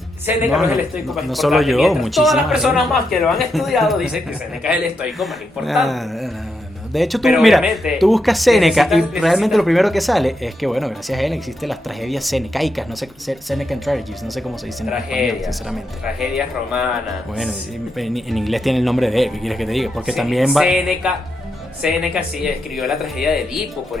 Séneca No, no, es el no, estoico no, más no importante. solo yo, mientras muchísima Todas las personas más que lo han estudiado dicen que Séneca es el estoico más importante. no, no, no. De hecho, tú, Pero mira, tú buscas Séneca y realmente lo primero que sale es que, bueno, gracias a él existen las tragedias senecaicas, no sé, Se- Senecan Tragedies, no sé cómo se dicen en español, sinceramente. tragedias romanas. Bueno, en, en- inglés tiene el nombre de él, ¿qué quieres que te diga? Porque Sí, también va... Séneca, Séneca sí escribió la tragedia de Edipo, por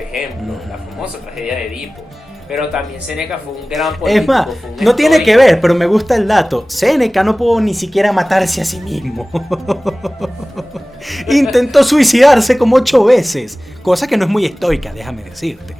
ejemplo, Mm. la famosa tragedia de Edipo. Pero también Séneca fue un gran político. Es más, no tiene que ver, pero me gusta el dato. Séneca no pudo ni siquiera matarse a sí mismo. Intentó suicidarse como ocho veces, cosa que no es muy estoica, déjame decirte.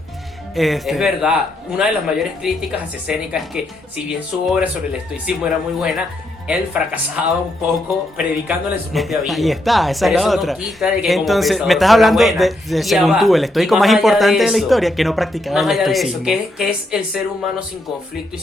Este, Es verdad, una de las mayores críticas hacia Séneca es que si bien su obra sobre el estoicismo era muy buena, él fracasaba un poco predicándole su propia vida. Ahí está, esa Pero es la no otra. de que Entonces, me estás hablando de, de, según va, tú, el estoico más más importante de, la eso, historia que no practicaba el de estoicismo. que es, que es el ser humano sin conflicto y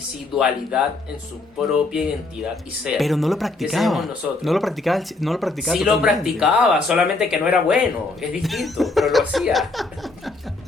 sin dualidad en su propia identidad y ser. Pero no lo practicaba. nosotros. No lo practicaba, no lo practicaba sí lo practicaba, solamente que no era bueno, es distinto, pero lo hacía.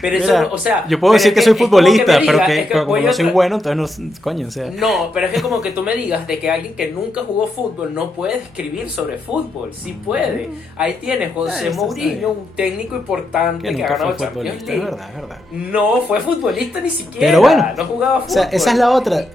Pero eso, Mira, o sea, yo puedo decir es que soy futbolista, pero que, es pero como no a soy tra- bueno, entonces no, coño, o sea. No, pero es que como que tú me digas de que alguien que nunca jugó fútbol no puede escribir sobre fútbol, sí puede. Ahí tienes Ah, José está Mourinho, un técnico importante que que, ha ganado Champions futbolista, es League. verdad, es verdad. No fue futbolista ni siquiera. Pero bueno, no jugaba O fútbol. sea, esa es la otra.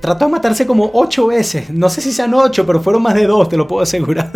Trató de matarse como ocho veces. No sé si sean ocho, pero fueron más de dos, te lo puedo asegurar.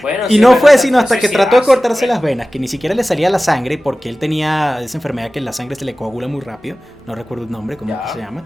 Bueno, Y sí, no fue sino hasta que trató de cortarse pues. las venas, que ni siquiera le salía la sangre, porque él tenía esa enfermedad que la sangre se le coagula muy rápido. No recuerdo el nombre, ¿cómo se llama?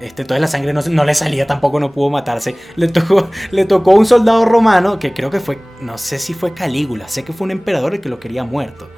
Este, entonces la sangre no, no le salía, tampoco no pudo matarse. Le tocó, le tocó un soldado romano, que creo que fue, no sé si fue Calígula, sé que fue un emperador el que lo quería muerto.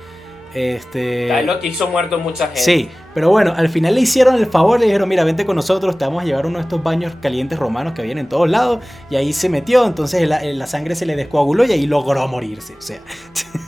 Este, que hizo muerto mucha gente. Sí, pero bueno, al final le hicieron el favor, le dijeron, mira, vente con nosotros, te vamos a llevar uno de estos baños calientes romanos que vienen en todos lados, y ahí se metió, entonces la, la sangre se le descoaguló y ahí logró morirse, o sea.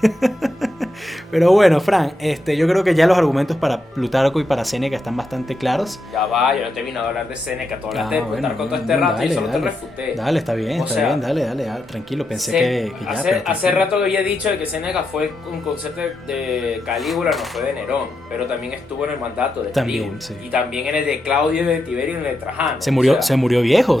pero bueno, Fran, este, yo creo que ya los argumentos para Plutarco y para Séneca están bastante claros. Ya va, yo no he terminado de hablar de Seneca, tú hablaste Ah, de bueno, Plutarco todo bueno, este rato y dale, solo dale. te refuté. Dale, está bien, O está sea, bien, dale, dale, dale, tranquilo, pensé Se- que, que ya. hace, rato que había dicho de que Seneca fue un concepto de Calígula, no fue de Nerón, pero también estuvo en el mandato de También, Calígula. sí. Y también en el de Claudio y de Tiberio y en el de Trajano. Se murió, O sea, se murió viejo,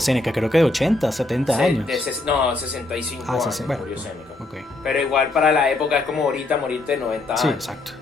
Séneca, creo que de 80, 70 se- años. de no, 65 Ah, años bueno, murió Seneca. ok. Pero igual para la época es como ahorita morirte de 90 Sí, años. exacto.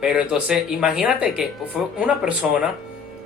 Pero entonces, imagínate que fue una persona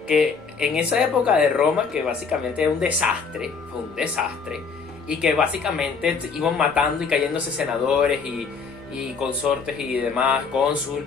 que en esa época de Roma, que básicamente era un desastre, fue un desastre, y que básicamente iban matando y cayéndose senadores y, y consortes y demás, cónsul,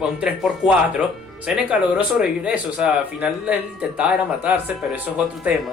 un 3x4. Seneca logró sobrevivir eso, o sea, al final él intentaba era matarse, pero eso es otro tema.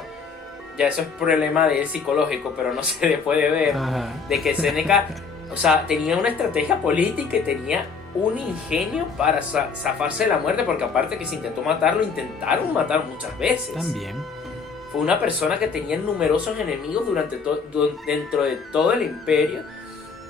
Ya eso es problema de él psicológico, pero no se le puede ver Ajá. de que Seneca, o sea, tenía una estrategia política y tenía un ingenio para za- zafarse de la muerte, porque aparte que se intentó matarlo, intentaron matar muchas veces. También. Fue una persona que tenía numerosos enemigos durante dentro de todo el imperio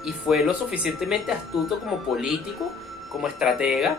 y fue lo suficientemente astuto como político, como estratega,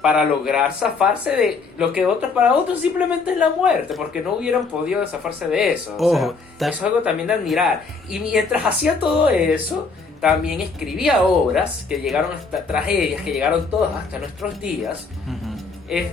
para lograr zafarse de lo que otros para otros simplemente es la muerte, porque no hubieran podido zafarse de eso. o sea, eso es algo también de admirar. Y mientras hacía todo eso, también escribía obras que llegaron hasta tragedias, que llegaron todas hasta nuestros días, es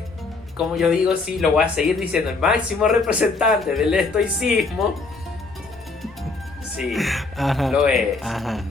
como yo digo, sí, lo voy a seguir diciendo, el máximo representante del estoicismo. Sí, Ajá. lo es. Ajá.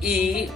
Y,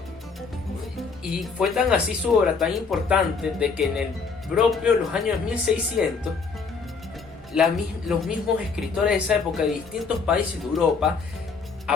y fue tan así su obra, tan importante, de que en el propio los años 1600, la los mismos escritores de esa época de distintos países de Europa,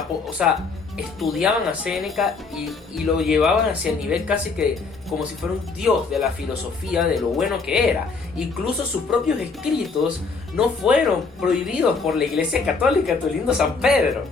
o sea, estudiaban a Séneca y, y lo llevaban hacia el nivel casi que como si fuera un dios de la filosofía, de lo bueno que era. Incluso sus propios escritos no fueron prohibidos por la Iglesia Católica, tu lindo San Pedro.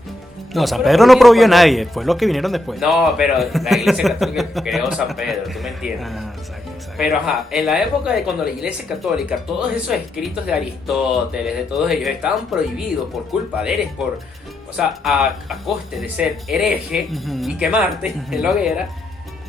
No, San Pero Pedro no prohibió a nadie, fue los que vinieron después. No, pero la iglesia católica creó San Pedro, tú me entiendes. Ah, exacto, exacto. Pero ajá, en la época de cuando la iglesia católica, todos esos escritos de Aristóteles, de todos ellos, estaban prohibidos por culpa de eres, por, o sea, a, a coste de ser hereje Ujú. y quemarte Ujú. en la hoguera,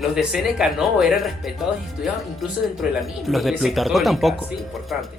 los de Séneca no, eran respetados y estudiados incluso dentro de la misma Los de Plutarco católica. tampoco. Sí, importante.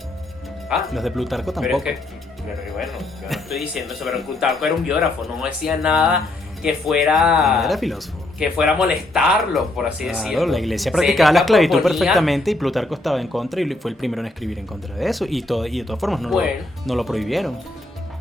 Ah, Los de Plutarco pero tampoco. es que, pero bueno, yo no estoy diciendo eso, pero Plutarco era un biógrafo, no decía nada que fuera Era filósofo. que fuera a molestarlos, por así Claro, decirlo. la iglesia practicaba la esclavitud proponía- perfectamente y Plutarco estaba en contra y fue el primero en escribir en contra de eso. Y, todo, y de todas formas no, Bueno. lo, no lo prohibieron.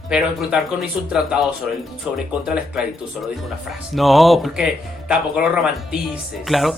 Pero Plutarco no hizo un tratado sobre, el- sobre contra la esclavitud, solo dijo una frase. No, Porque tampoco lo romantices. claro.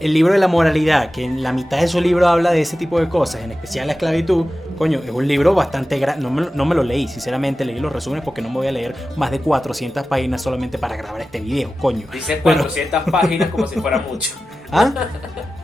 El libro de la moralidad, que en la mitad de su libro habla de ese tipo de cosas, en especial la esclavitud, coño, es un libro bastante grande. No me, lo- no me lo leí, sinceramente, leí los resúmenes porque no me voy a leer más de 400 páginas solamente para grabar este video, coño. Dice Pero- 400 páginas como si fuera mucho. ¿Ah?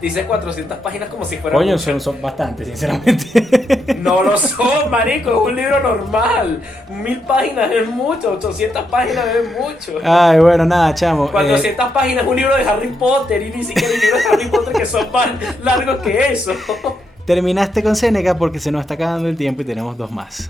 Dice 400 páginas como si fuera Coño, mucho. son, son bastantes, sinceramente. No lo son, marico, es un libro normal. Mil páginas es mucho, 800 páginas es mucho. Ay, bueno, nada, chamo. eh, 400 páginas es un libro de Harry Potter y ni siquiera hay libros de Harry Potter que son más largos que eso. terminaste con Seneca porque se nos está acabando el tiempo y tenemos dos más.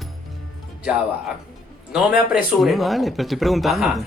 Ya va. No me apresure. No, ¿no? vale, pero estoy preguntando.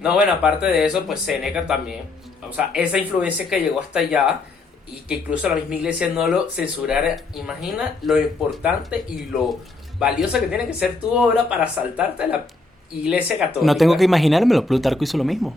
No, bueno, aparte de eso, pues Seneca también. O sea, esa influencia que llegó hasta allá y que incluso la misma iglesia no lo censurara. Imagina lo importante y lo valiosa que tiene que ser tu obra para saltarte a la iglesia católica. No tengo que imaginármelo, Plutarco hizo lo mismo.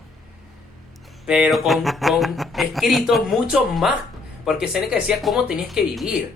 Pero con, con escritos mucho más. Porque Seneca decía cómo tenías que vivir.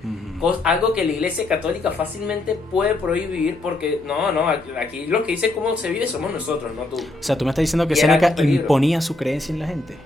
Algo que la iglesia católica fácilmente puede prohibir porque no, no, aquí lo que dice cómo se vive somos nosotros, no tú. O sea, tú me estás diciendo que Y Seneca imponía su creencia en la gente.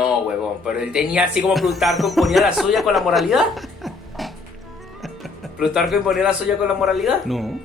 No, huevón, pero él tenía así como Plutarco imponía la suya con la moralidad. Plutarco imponía la suya con la moralidad. No.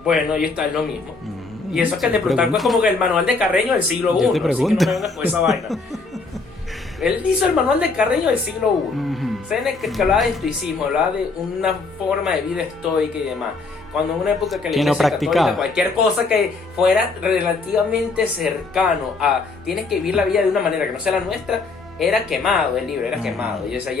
Bueno, ahí está, es lo mismo. Mm, Y eso es que el de Plutarco es pregunto. como que el manual de Carreño del siglo I. Yo te así que pregunto. no me vengas con esa vaina. Él hizo el manual de Carreño del siglo I. Seneca que hablaba de estoicismo, hablaba de una forma de vida estoica y demás. Cuando en una época que la Que no iglesia practicaba. católica, cualquier cosa que fuera relativamente cercano a tienes que vivir la vida de una manera que no sea la nuestra, era quemado el libro, era Mm. quemado. Y esa, y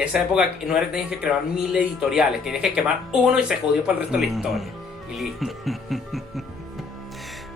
esa época no era tenías que crear mil editoriales, tenías que quemar uno y se jodió para el resto de la Mm. historia. Y listo.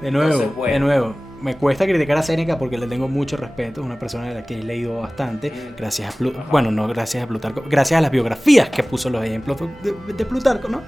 De nuevo, de nuevo. Me cuesta criticar a Seneca porque le tengo mucho respeto. Es una persona de la que he leído bastante. Mm. Gracias a Plu- Ajá. Bueno, no gracias a Plutarco. Gracias a las biografías que puso los ejemplos de, de Plutarco, ¿no?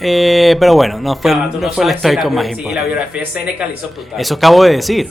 Eh, pero bueno, no fue, Ah, el- tú no fue el si estoico la, más si la importante. biografía de Seneca la hizo Plutarco. Eso acabo de decir.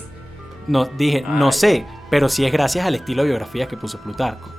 No, dije, no Ay. sé, pero sí es gracias al estilo de biografías que puso Plutarco.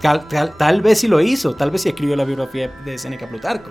Tal, tal- tal vez sí lo hizo, tal vez sí escribió la biografía de Seneca Plutarco.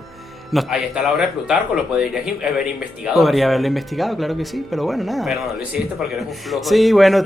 No Ahí está la obra de Plutarco, lo podrías haber investigado. podría haberlo investigado, claro que sí, pero bueno, nada. Pero no lo hiciste porque eres un flojo. Sí, bueno,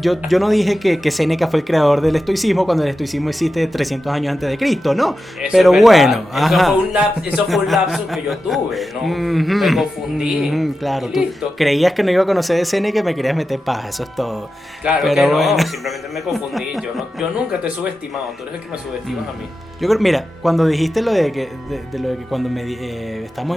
yo, yo no dije que, que Seneca fue el creador del estoicismo cuando el estoicismo existe 300 años antes de Cristo, ¿no? Eso Pero es bueno. Eso fue, un lap- eso fue un lapsus que yo tuve, ¿no? me confundí. claro, Y tú listo. creías que no iba a conocer de Seneca y me querías meter paja, eso es todo. Claro pero que no, bueno. simplemente me confundí. Yo, no, yo nunca te he subestimado, tú eres el que me subestimas a mí. Yo creo, mira, cuando dijiste lo de que, de, de lo de que cuando me, eh, estamos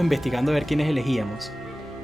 investigando a ver quiénes elegíamos,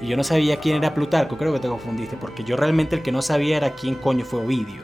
y yo no sabía quién era Plutarco, creo que te confundiste, porque yo realmente el que no sabía era quién coño fue Ovidio.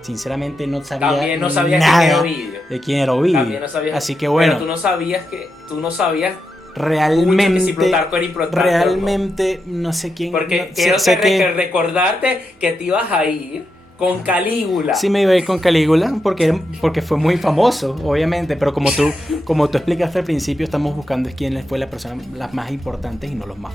Sinceramente no sabía También no sabías nada quién era Ovidio. de quién era Ovidio. También no sabías. Así que bueno, Pero tú no sabías que. Tú no sabías realmente, si Plutarco era importante. no. realmente no sé quién. Porque no- quiero sé, sé que- que recordarte que te ibas a ir con Calígula. sí me iba a ir con Calígula porque, porque fue muy famoso, obviamente, pero como tú, como tú explicaste al principio, estamos buscando quién fue la persona las más importantes y no los más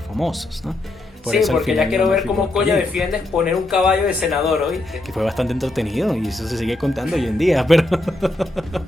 famosos, ¿no? Sí, porque ya quiero ver cómo coño defiendes poner un caballo de senador, ¿oíste? Que fue bastante entretenido y eso se sigue contando hoy en día, pero...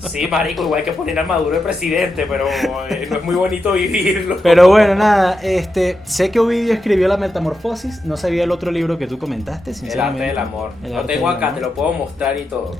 sí, marico, igual hay que poner armadura de presidente, pero eh, no es muy bonito vivirlo. Pero bueno, nada, este, sé que Ovidio escribió La Metamorfosis, no sabía el otro libro que tú comentaste, sinceramente. El arte del amor. lo tengo acá, te lo puedo mostrar y todo.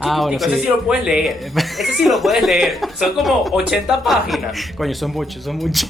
Ah, bueno, ese sí. lo puedes leer. Ese sí lo puedes leer. Son como 80 páginas. Coño, son muchos, son muchos.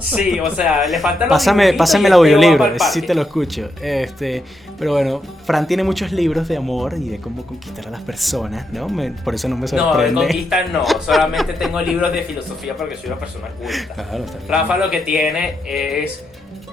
Sí, o sea, le faltan los Pásame, pásame el audiolibro, sí te lo escucho. Este, pero bueno, Fran tiene muchos libros de amor y de cómo conquistar a las personas, ¿no? por eso no me sorprende. No, de conquistar no, solamente tengo libros de filosofía porque soy una persona culta. Claro. Rafa lo que tiene es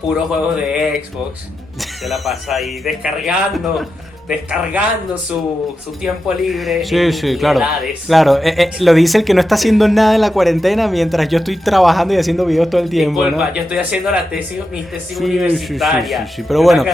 puros juegos de Xbox. Se la pasa ahí descargando descargando su, su tiempo libre. Sí, sí, claro. Claro, eh, eh, lo dice el que no está haciendo nada en la cuarentena mientras yo estoy trabajando y haciendo videos todo el tiempo. Yo estoy haciendo la tesis, mi tesis universitaria. Sí, sí, pero bueno,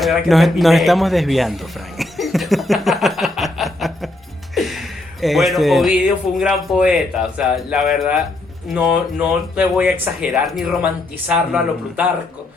nos, estamos desviando, Frank. bueno, este Ovidio fue un gran poeta, o sea, la verdad, no, no te voy a exagerar ni romantizarlo a lo mm. Plutarco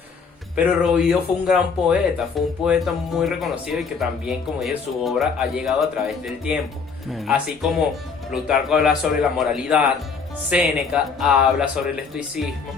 pero Robido fue un gran poeta, fue un poeta muy reconocido y que también, como dije, su obra ha llegado a través del tiempo. Así como Plutarco habla sobre la moralidad, Séneca habla sobre el estoicismo.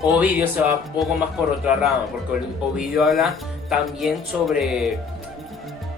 Ovidio se va un poco más por otra rama, porque Ovidio habla también sobre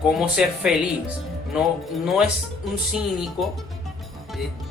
cómo ser feliz. No, no es un cínico,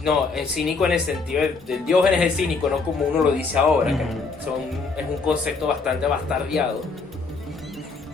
no, el cínico en el sentido del Diógenes es el cínico, no como uno lo dice ahora, que son, es un concepto bastante bastardeado.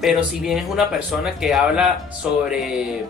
Pero si bien es una persona que habla sobre,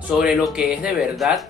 sobre lo que es de verdad,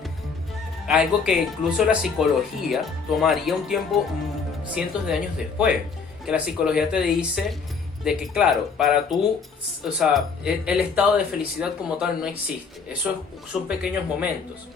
algo que incluso la psicología tomaría un tiempo mm, cientos de años después, que la psicología te dice de que claro, para tú, o sea, el, el estado de felicidad como tal no existe, esos son pequeños momentos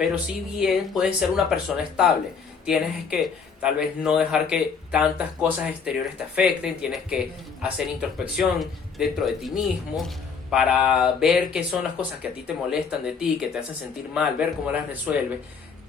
pero si bien puedes ser una persona estable, tienes que tal vez no dejar que tantas cosas exteriores te afecten, tienes que hacer introspección dentro de ti mismo para ver qué son las cosas que a ti te molestan de ti, que te hacen sentir mal, ver cómo las resuelves.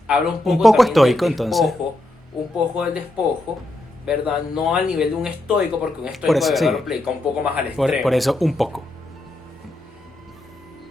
Habla un poco, un poco estoico entonces. Un poco del despojo, ¿verdad? No al nivel de un estoico, porque un estoico de verdad lo aplica un poco más al extremo. por eso un poco.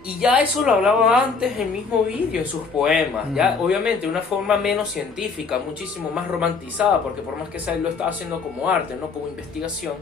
Y ya eso lo hablaba antes el mismo vídeo, en sus poemas. Ya, obviamente, de una forma menos científica, muchísimo más romantizada, porque por más que sea, él lo estaba haciendo como arte, no como investigación.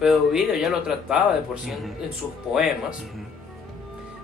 Pero vídeo ya lo trataba de por sí en, sus poemas.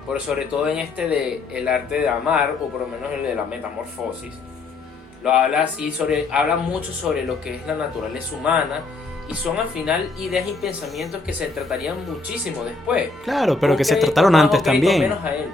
Por sobre todo en este de El arte de amar, o por lo menos el de la metamorfosis. Lo habla así, sobre, habla mucho sobre lo que es la naturaleza humana y son al final ideas y pensamientos que se tratarían muchísimo después. Claro, pero que se trataron antes también. Menos a él.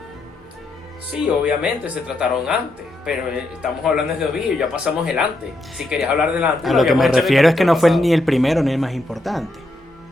Sí, obviamente se trataron antes, pero eh, estamos hablando de Ovidio, ya pasamos el antes. Si querías hablar del antes. A lo, que me refiero es que no fue ni el primero ni el más importante.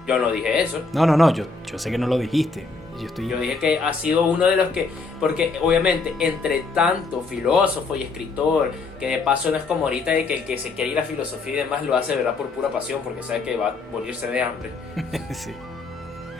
Yo no dije eso. No, no, no, yo, yo sé que no lo dijiste. Yo, dije que ha sido uno de los que, porque obviamente entre tanto filósofo y escritor, que de paso no es como ahorita de que el que se quiere ir a filosofía y demás lo hace ¿verdad? por pura pasión, porque sabe que va a morirse de hambre. sí.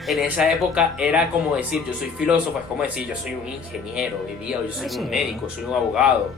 En esa época era como decir yo soy filósofo, es como decir yo soy un ingeniero, vivía, yo soy un médico, soy un abogado.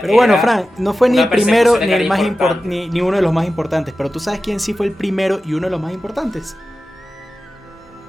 pero bueno, Frank, no fue ni el primero ni, el más ni, ni uno de los más importantes, pero tú sabes quién sí fue el primero y uno de los más importantes.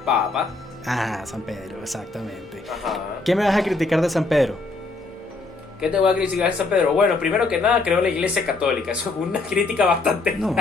Papa. Ah, San Pedro, exactamente. Ajá. ¿Qué me vas a criticar de San Pedro? ¿Qué te voy a criticar de San Pedro? Bueno, primero que nada, creo la iglesia católica. Eso es una crítica bastante no.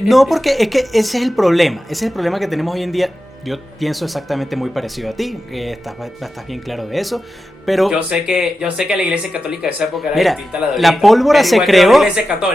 no, porque es que ese es el problema. Ese es el problema que tenemos hoy en día. Yo pienso exactamente muy parecido a ti. estás, estás bien claro de eso. Pero. Yo sé que, yo sé que la iglesia católica de esa época era distinta a la de La pólvora se creó.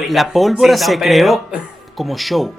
La, pólvora se creó como show.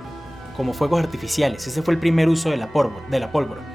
Como fuegos artificiales. Ese fue el primer uso de la pólvora. De la pólvora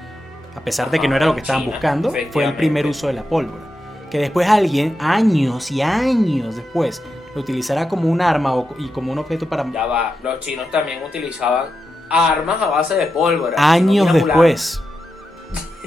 a pesar de que no era lo que estaban buscando, fue el primer uso de la pólvora. Que después alguien, años y años después, lo utilizará como un arma y como un objeto para... Ya va, los chinos también utilizaban armas a base de pólvora. Años después.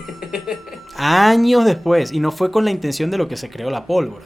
años después. Y no fue con la intención de lo que se creó la pólvora.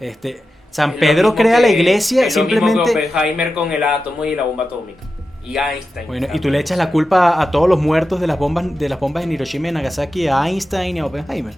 Este, San Pedro crea la iglesia simplemente... con el átomo y la bomba atómica y Einstein. Bueno, y tú le echas la culpa a todos los muertos de las bombas de las bombas en Hiroshima y Nagasaki a Einstein y a Oppenheimer.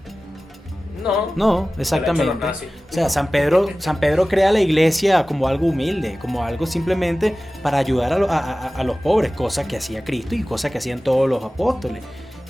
No. No, exactamente. O sea, San Pedro, San Pedro crea la iglesia como algo humilde, como algo simplemente para ayudar a, los pobres, cosa que hacía Cristo y cosa que hacían todos los apóstoles.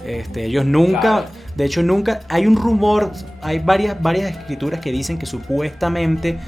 Este, ellos nunca, de hecho nunca, hay un rumor, hay varias, varias escrituras que dicen que supuestamente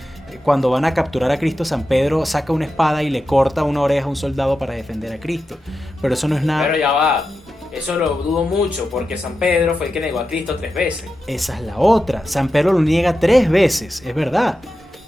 cuando van a capturar a Cristo, San Pedro saca una espada y le corta una oreja a un soldado para defender a Cristo. Pero eso no es nada. Pero ya va, eso lo dudo mucho porque San Pedro fue el que negó a Cristo tres veces. Esa es la otra. San Pedro lo niega tres veces, es verdad.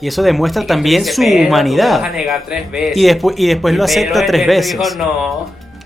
Y eso demuestra también su humanidad. Y después, y después lo acepta tres veces.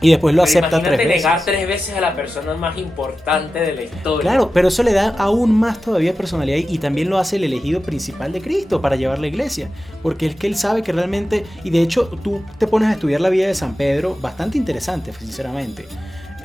Y después lo acepta tres veces. negar tres veces a la persona más importante de la historia. Claro, pero eso le da aún más todavía personalidad y también lo hace el elegido principal de Cristo para llevar la iglesia. Porque es que él sabe que realmente, y de hecho tú te pones a estudiar la vida de San Pedro, bastante interesante, sinceramente.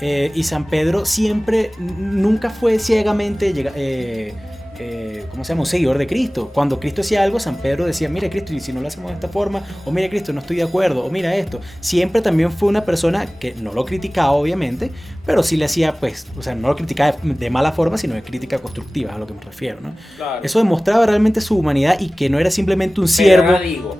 Eh, y San Pedro siempre, nunca fue ciegamente, eh, eh, ¿cómo se llama? Un seguidor de Cristo. Cuando Cristo hacía algo, San Pedro decía, mira Cristo, y si no lo hacemos de esta forma, o mira Cristo, no estoy de acuerdo, o mira esto. Siempre también fue una persona que no lo criticaba, obviamente, pero sí le hacía, pues, o sea, no lo criticaba de mala forma, sino de crítica constructiva, a lo que me refiero, ¿no? Eso demostraba realmente su humanidad y que no era simplemente un siervo. Ahora digo.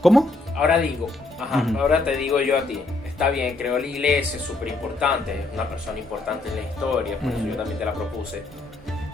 ¿Cómo? Ahora digo, ajá, ahora te digo yo a ti está bien, creó la iglesia, es súper importante, es una persona importante en la historia, por eso yo también te la propuse,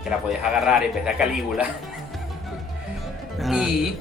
que la podías agarrar en vez de a Calígula. Ah. Y,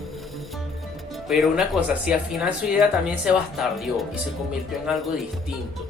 pero una cosa, si al final su idea también se bastardió y se convirtió en algo distinto,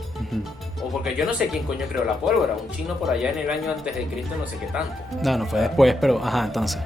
o porque yo no sé quién coño creó la pólvora, un chino por allá en el año antes de Cristo, no sé qué tanto. No, no fue después, pero ajá, entonces.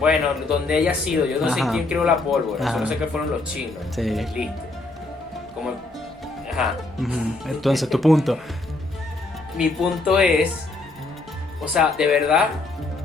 Bueno, donde haya sido, yo no sé quién creó la pólvora, solo sé que fueron los chinos. Sí. Listo. Como entonces, tu punto. Mi punto es, o sea, de verdad,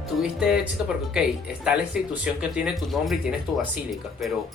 tuviste éxito porque, ok, está la institución que tiene tu nombre y tienes tu basílica, pero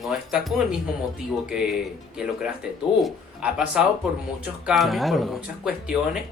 no está con el mismo motivo que, lo creaste tú. Ha pasado por muchos cambios, por muchas cuestiones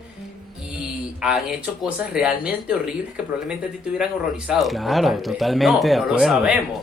y han hecho cosas realmente horribles que probablemente a ti te hubieran horrorizado. Claro, totalmente de acuerdo. No lo sabemos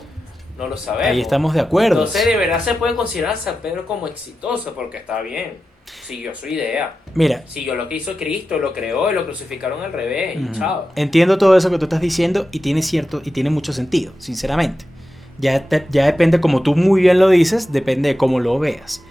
no lo sabemos. Ahí estamos de acuerdo. Entonces, de verdad se puede considerar a San Pedro como exitoso porque está bien. Siguió su idea. Mira. Siguió lo que hizo Cristo, lo creó y lo crucificaron al revés. chao. Entiendo todo eso que tú estás diciendo y tiene cierto y tiene mucho sentido, sinceramente. Ya, ya depende, como tú muy bien lo dices, depende de cómo lo veas.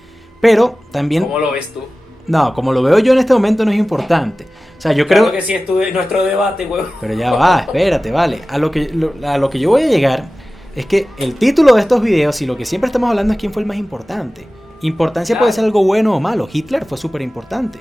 Pero también. ¿Cómo lo ves tú? No, como lo veo yo en este momento no es importante. O sea, yo creo que sí es nuestro debate, huevo. Pero ya va, espérate, vale. A lo que a lo que yo voy a llegar es que el título de estos videos y lo que siempre estamos hablando es quién fue el más importante. Importancia puede ser algo bueno o malo. Hitler fue súper importante.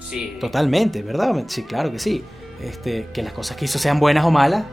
Sí. Totalmente, ¿verdad? Sí, claro que sí. Este, que las cosas que hizo sean buenas o malas,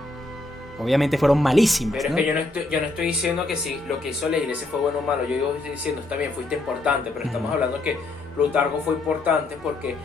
obviamente fueron malísimas. Pero es que yo no, estoy, yo no estoy diciendo que si lo que hizo la iglesia fue bueno o malo. Yo estoy diciendo, está bien, fuiste importante, pero estamos hablando que Plutarco fue importante porque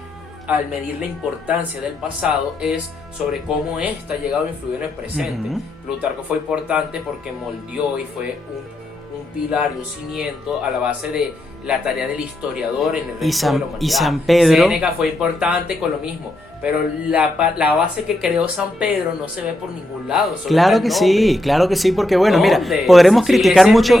al medir la importancia del pasado es sobre cómo ésta ha llegado a influir en el presente. Plutarco fue importante porque moldeó y fue un, un, pilar y un cimiento a la base de la tarea del historiador en el y San, y San Pedro. Séneca fue importante con lo mismo. Pero la, la, base que creó San Pedro no se ve por ningún lado. Claro que sí, claro que sí, porque bueno, mira, podremos criticar mucho.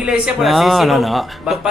no, no, no.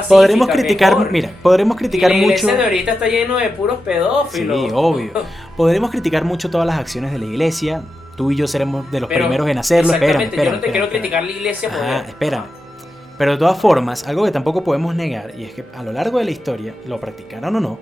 Podremos criticar, mira, podremos criticar mucho. La iglesia de ahorita está lleno de puros pedófilos. Sí, obvio. podremos criticar mucho todas las acciones de la iglesia. Tú y yo seremos de los primeros en hacerlo. Espérame, espérame, yo no te quiero criticar la iglesia. Ah, espérame. Pero de todas formas, algo que tampoco podemos negar, y es que a lo largo de la historia, lo practicaron o no,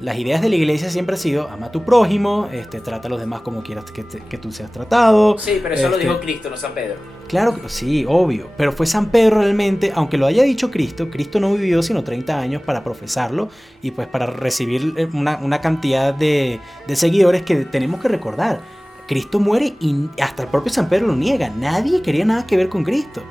las ideas de la iglesia siempre han sido ama a tu prójimo, este, trata a los demás como quieras que, que tú seas tratado. Sí, pero eso lo dijo este, Cristo, no San Pedro. Claro sí, obvio. Pero fue San Pedro realmente, aunque lo haya dicho Cristo, Cristo no vivió sino 30 años para profesarlo y pues para recibir eh, una, cantidad de, de seguidores que tenemos que recordar. Cristo muere y hasta el propio San Pedro lo niega. Nadie quería nada que ver con Cristo.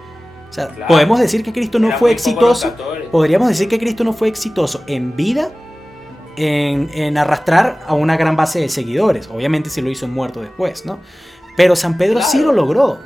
O sea, podemos decir que Cristo no fue exitoso. Podríamos decir que Cristo no fue exitoso en vida en, arrastrar a una gran base de seguidores. Obviamente si lo hizo muerto después, ¿no? Pero San Pedro sí lo logró.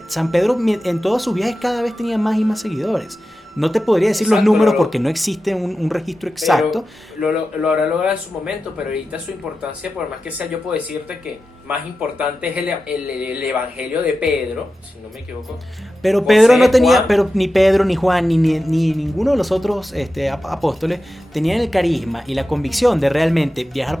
San Pedro en todos sus viajes cada vez tenía más y más seguidores. No te podría decir los números porque no existe un, registro exacto. Lo, lo, lo, habrá logrado en su momento, pero ahorita su importancia, por más que sea, yo puedo decirte que más importante es el, el, evangelio de Pedro, si no me equivoco. Pero Pedro no tenía, pero ni Pedro, ni Juan, ni, ni, ninguno de los otros este, apóstoles tenían el carisma y la convicción de realmente viajar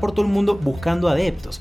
por todo el mundo buscando adeptos.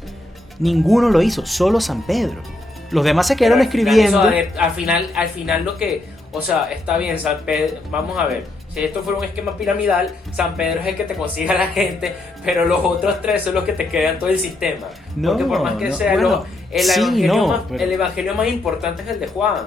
Ninguno lo hizo, solo San Pedro. Los demás se quedaron al escribiendo. al final, al final lo que, o sea, está bien, San Pedro, vamos a ver, si esto fuera un esquema piramidal, San Pedro es el que te consigue a la gente, pero los otros tres son los que te crean todo el sistema. No, Porque por más que no, sea, bueno, el, sí, evangelio no, más, pero- el evangelio más importante es el de Juan.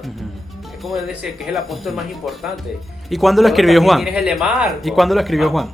Es como decía, que es el apóstol más importante. ¿Y cuándo lo escribió Juan? Tienes el de. ¿Y cuándo lo escribió Ah, Juan?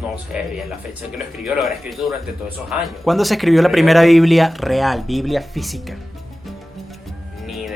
No sé bien la fecha en que lo escribió, lo habrá escrito durante todos esos años. ¿Cuándo se escribió la primera Biblia real, Biblia física?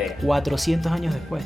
Idea. 400 años después.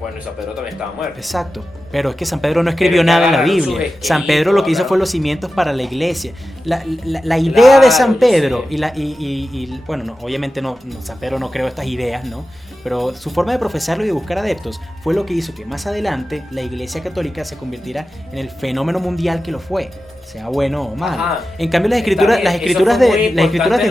Bueno, y San Pedro también estaba muerto. Exacto. Pero es que San Pedro no escribió nada en la Biblia. San Pedro lo que hizo fue los cimientos para la iglesia. La, la- la idea de San Pedro y, la, y, y- y, bueno, no, obviamente no, no, San Pedro no creó estas ideas, ¿no? Pero su forma de profesarlo y de buscar adeptos fue lo que hizo que más adelante la iglesia católica se convirtiera en el fenómeno mundial que lo fue, sea bueno o malo. Ajá. En cambio las escrituras, las escrituras de las escrituras de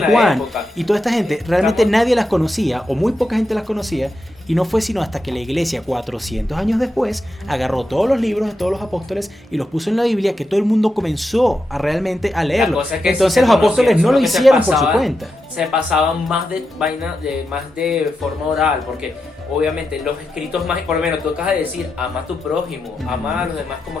Juan época. y toda esta gente realmente Estamos- nadie las conocía o muy poca gente las conocía y no fue sino hasta que la iglesia 400 años después agarró todos los libros de todos los apóstoles y los puso en la Biblia que todo el mundo comenzó a realmente a leerlo. es que Entonces los apóstoles no lo hicieron por su cuenta. se pasaban más de vaina de más de forma oral porque obviamente los escritos más por lo menos tú acabas de decir ama a tu prójimo ama a los demás como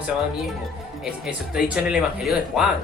se ama a mí mismo Es- eso está dicho en el evangelio de Juan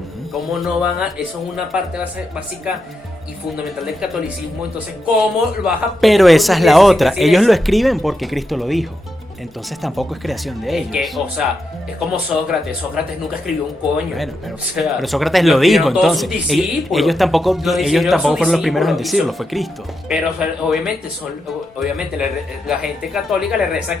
cómo no van a eso es una parte base- básica y fundamental del catolicismo entonces cómo lo vas a Pero esa es la otra. Ellos lo escriben porque Cristo lo dijo. Entonces tampoco es creación de ellos. que, o sea, es como Sócrates. Sócrates nunca escribió un coño. Bueno, pero, O sea, pero Sócrates lo dijo, entonces. Ellos, ellos tampoco, Lo ellos tampoco fueron los primeros en decirlo, fue Cristo. Pero o sea, obviamente, son, obviamente re- la gente católica le reza a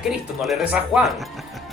Cristo, no le reza a Juan.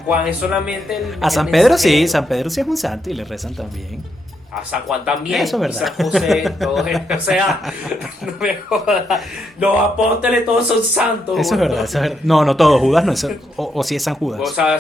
Juan es solamente el. A el San Pedro sí, mensajero. San Pedro sí es un santo y le rezan también. A San Juan también. Eso es verdad. San José, todos. O sea, no me jodas. Los apóstoles todos son santos. Eso es verdad, eso es verdad. No, no todos, Judas no es. O, o sí es San Judas. O sea,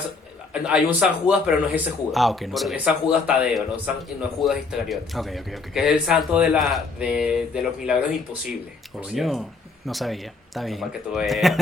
hay un San Judas, pero no es ese Judas. Ah, ok, no sabía. Es San Judas Tadeo, no, San, no es Judas Iscariote. ok, ok, ok. Que es el santo de, la, de, de los milagros imposibles. Coño, no sabía. Está bien. Para que tú veas.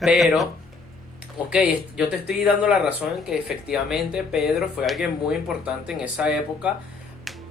Pero, ok, yo te estoy dando la razón en que efectivamente Pedro fue alguien muy importante en esa época.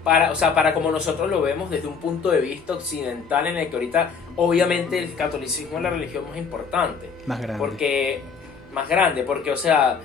Para, o sea, para como nosotros lo vemos desde un punto de vista occidental, en el que ahorita, obviamente, el catolicismo es la religión más importante. Más grande. Porque, más grande, porque, o sea,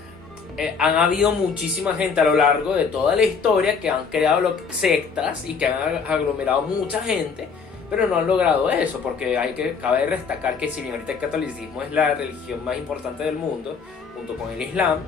eh, han habido muchísima gente a lo largo de toda la historia que han creado lo- sectas y que han aglomerado mucha gente, pero no han logrado eso, porque hay que, cabe destacar que si bien ahorita el catolicismo es la religión más importante del mundo, junto con el Islam,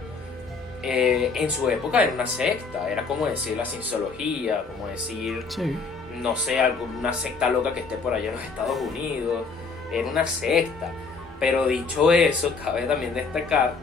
eh, en su época era una secta, era como decir la cienciología, como decir Sí. no sé, alguna secta loca que esté por allá en los Estados Unidos. Era una secta. Pero dicho eso, cabe también destacar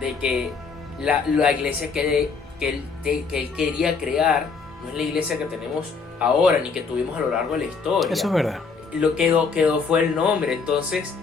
de que la, la iglesia que, que, él, que él quería crear no es la iglesia que tenemos ahora, ni que tuvimos a lo largo de la historia. Eso es verdad. Lo quedó, quedó fue el nombre. Entonces,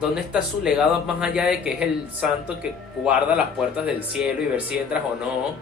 ¿dónde está su legado más allá de que es el santo que guarda las puertas del cielo y ver si entras o no?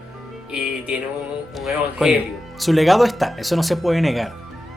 Y tiene un, un evangelio. Coño, su legado está, eso no se puede negar.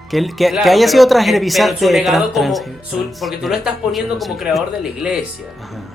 Que, que, Claro, que haya sido pero transrevisado. su legado como su- porque tú lo estás poniendo como creador de la iglesia.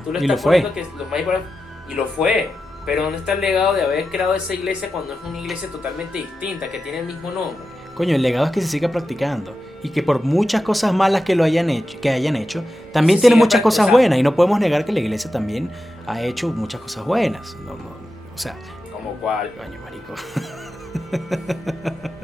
Tú lo y lo estás fue. poniendo que es lo más importante- y lo fue. Pero ¿dónde está el legado de haber creado esa iglesia cuando es una iglesia totalmente distinta, que tiene el mismo nombre? Coño, el legado es que se siga practicando. Y que por muchas cosas malas que lo hayan hecho, que hayan hecho, también Se tiene muchas cosas buenas. Y no podemos negar que la iglesia también ha hecho muchas cosas buenas. No, no, o sea, Como cual. coño, marico.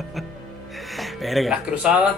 Verga. Las cruzadas,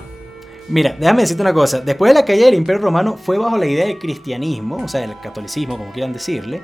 Mira, déjame decirte una cosa. Después de la caída del Imperio Romano fue bajo la idea del cristianismo, o sea, del catolicismo, como quieran decirle,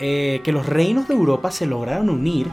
eh, que los reinos de Europa se lograron unir,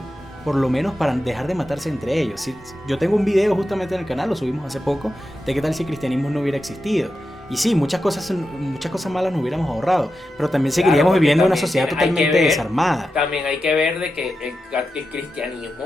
por lo menos para dejar de matarse entre ellos. Si- Yo tengo un video justamente en el canal, lo subimos hace poco, de qué tal si el cristianismo no hubiera existido. Y sí, muchas cosas, muchas cosas malas nos hubiéramos ahorrado, pero también Claro, seguiríamos porque viviendo en una sociedad totalmente ver- desarmada. también hay que ver de que el, el cristianismo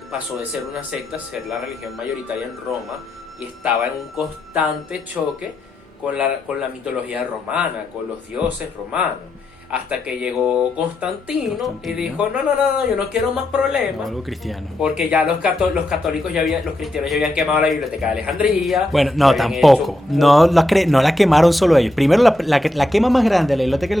pasó de ser una secta a ser la religión mayoritaria en Roma y estaba en un constante choque con la, con la mitología romana, con los dioses romanos. Hasta que llegó Constantino, y dijo, no, no, no, no, yo no quiero más problemas. algo cristiano. Porque ya los, cató- los católicos ya habían, los cristianos ya habían quemado la biblioteca de Alejandría. Bueno, no, tampoco. hecho- No la, cre- no la quemaron solo ellos. Primero, la, la, la quema más grande de la biblioteca de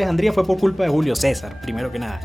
Alejandría fue por culpa de Julio César, primero que nada.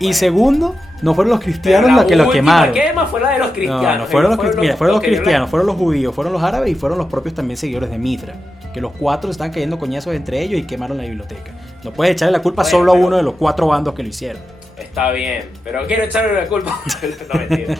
Y segundo, no fueron los cristianos los que lo quemaron. quema fue la de los cristianos. No, no fueron, los, mira, fueron los cristianos, fueron los judíos, fueron los árabes y fueron los propios también seguidores de Mitra. Que los cuatro están cayendo coñazos entre ellos y quemaron la biblioteca. No puedes echarle la culpa solo a uno de los cuatro bandos que lo hicieron. Está bien, pero quiero echarle la culpa. no, mentira.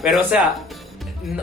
Pero o sea,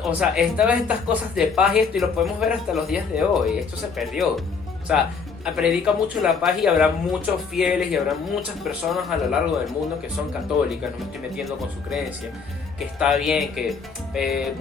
o sea, esta vez estas cosas de paz y esto y lo podemos ver hasta los días de hoy. Esto se perdió. O sea, predica mucho la paz y habrá muchos fieles y habrá muchas personas a lo largo del mundo que son católicas, no me estoy metiendo con su creencia, que está bien, que eh,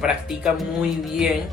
practican muy bien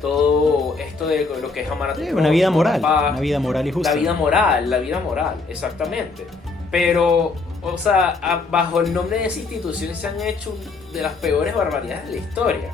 todo esto de lo que es amar a sí, Una vida moral, una vida moral y justa. La vida moral, la vida moral, exactamente. Pero, o sea, bajo el nombre de esa institución se han hecho de las peores barbaridades de la historia.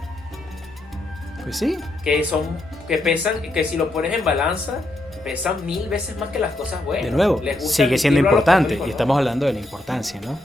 Pues sí. Que son, que pesan, que si lo pones en balanza, pesan mil veces más que las cosas buenas. De nuevo, sigue siendo importante y estamos hablando de la importancia, ¿no?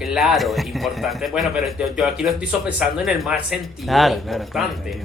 Claro, es importante. bueno, pero yo, aquí lo estoy sopesando en el mal sentido. Claro, claro. Importante.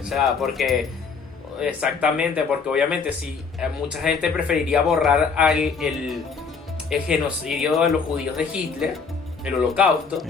O sea, porque. Exactamente, porque obviamente si eh, mucha gente preferiría borrar al, el, el, genocidio de los judíos de Hitler, el holocausto,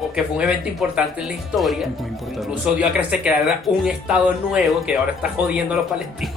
o que fue un evento importante en la historia, incluso dio a crecer que era un estado nuevo que ahora está jodiendo a los palestinos.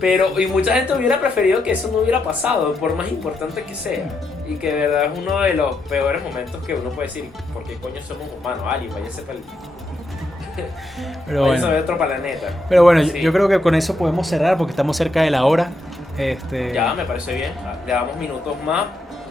Pero, y mucha gente hubiera preferido que eso no hubiera pasado, por más importante que sea. Y que de verdad es uno de los peores momentos que uno puede decir, ¿por qué coño somos humanos? Ali, váyase para el... Pero bueno. de otro planeta. Pero bueno, yo creo que con eso podemos cerrar porque estamos cerca de la hora. Este... Ya, me parece bien. Le damos minutos más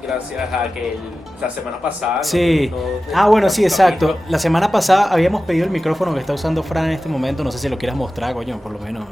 gracias a que la semana pasada. Sí. ah, bueno, sí, exacto. La semana pasada habíamos pedido el micrófono que está usando Fran en este momento. No sé si lo quieras mostrar, coño, por lo menos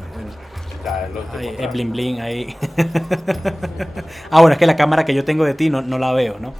es bling bling ahí. ah, bueno, es que la cámara que yo tengo de ti no, no la veo, ¿no?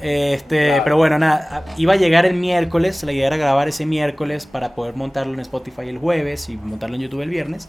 Este, pero bueno, nada, iba a llegar el miércoles, la idea era grabar ese miércoles para poder montarlo en Spotify el jueves y montarlo en YouTube el viernes.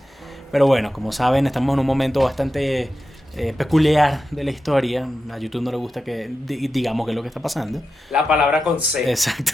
Pero bueno, como saben, estamos en un momento bastante eh, peculiar de la historia. A YouTube no le gusta que digamos qué es lo que está pasando. La palabra con C. Exacto.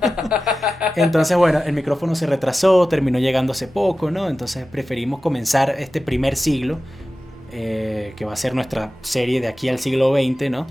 Entonces, bueno, el micrófono se retrasó, terminó llegando hace poco, ¿no? Entonces preferimos comenzar este primer siglo, eh, que va a ser nuestra serie de aquí al siglo XX, ¿no?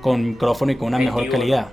Con micrófono y con una mejor calidad.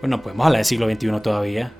Bueno, podemos hablar del siglo XXI todavía.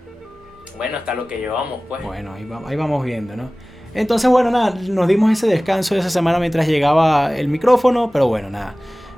Bueno, hasta lo que llevamos, pues. Bueno, ahí vamos viendo, ¿no? Entonces, bueno, nada, nos dimos ese descanso esa semana mientras llegaba el micrófono, pero bueno, nada.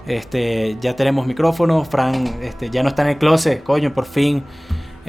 Este, ya tenemos micrófono, Fran este, ya no está en el closet, coño, por fin.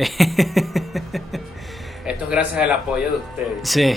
Esto es gracias al apoyo de ustedes. Sí.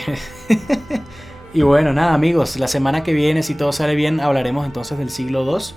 y bueno, nada, amigos, la semana que viene, si todo sale bien, hablaremos entonces del siglo II.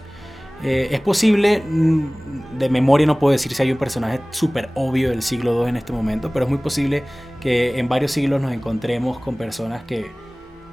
Eh, es posible, mm, de memoria no puedo decir si hay un personaje súper obvio del siglo II en este momento, pero es muy posible que en varios siglos nos encontremos con personas que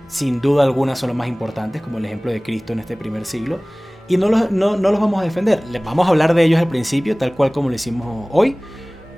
sin duda alguna son los más importantes, como el ejemplo de Cristo en este primer siglo. Y no los, no, no los vamos a defender, les vamos a hablar de ellos al principio, tal cual como lo hicimos hoy.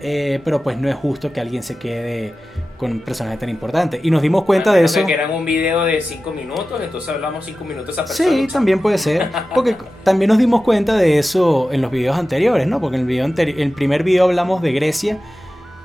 Eh, pero pues no es justo que alguien se quede con un personaje tan importante. Y nos dimos cuenta de eso. que eran un video de 5 minutos, entonces hablamos 5 minutos a persona. Sí, también puede ser. Porque también nos dimos cuenta de eso en los videos anteriores, ¿no? Porque en el, video anterior, el primer video hablamos de Grecia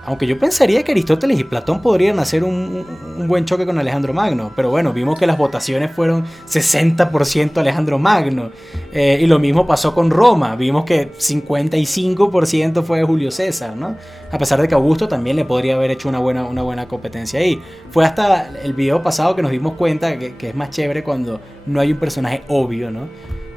aunque yo pensaría que Aristóteles y Platón podrían hacer un, buen choque con Alejandro Magno, pero bueno, vimos que las votaciones fueron 60% Alejandro Magno. Eh, y lo mismo pasó con Roma, vimos que 55% fue Julio César, ¿no? A pesar de que Augusto también le podría haber hecho una buena, una buena competencia ahí. Fue hasta el video pasado que nos dimos cuenta que, que es más chévere cuando no hay un personaje obvio, ¿no?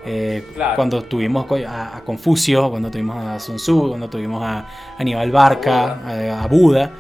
Eh, cuando tuvimos a, Confucio, cuando tuvimos a Sun Tzu, cuando tuvimos a Aníbal Barca, a, Buda,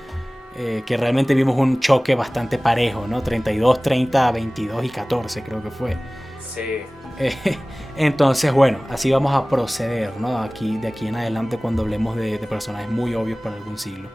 eh, que realmente vimos un choque bastante parejo, ¿no? 32, 30, 22 y 14 creo que fue. Sí. Eh, entonces, bueno, así vamos a proceder, ¿no? Aquí, de aquí en adelante cuando hablemos de, personajes muy obvios para algún siglo.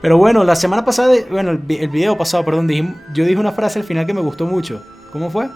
Pero bueno, la semana pasada, bueno, el, video pasado, perdón, yo dije una frase al final que me gustó mucho. ¿Cómo fue?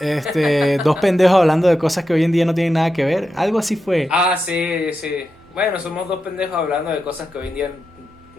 Este, dos pendejos hablando de cosas que hoy en día no tienen nada que ver. Algo así fue. Ah, sí, sí. Bueno, somos dos pendejos hablando de cosas que hoy en día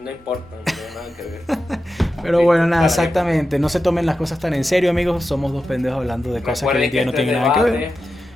no importan, no tienen nada que ver. Pero bueno, nada, exactamente. No se tomen las cosas tan en serio, amigos. Somos dos pendejos hablando de cosas que hoy en día no tienen nada que ver.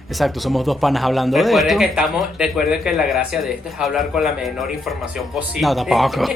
Exacto, somos dos panas hablando de Recuerden esto. que estamos, recuerden que la gracia de esto es hablar con la menor información posible. No, tampoco.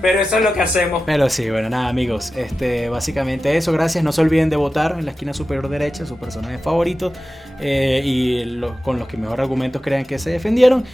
Pero eso es lo que hacemos. Pero sí, bueno, nada, amigos. Este, básicamente eso. Gracias. No se olviden de votar en la esquina superior derecha sus personajes favoritos eh, y lo- con los que mejor argumentos crean que se defendieron.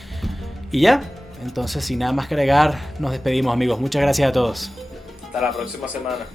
Y ya. Entonces, sin nada más que agregar, nos despedimos, amigos. Muchas gracias a todos. Hasta la próxima semana.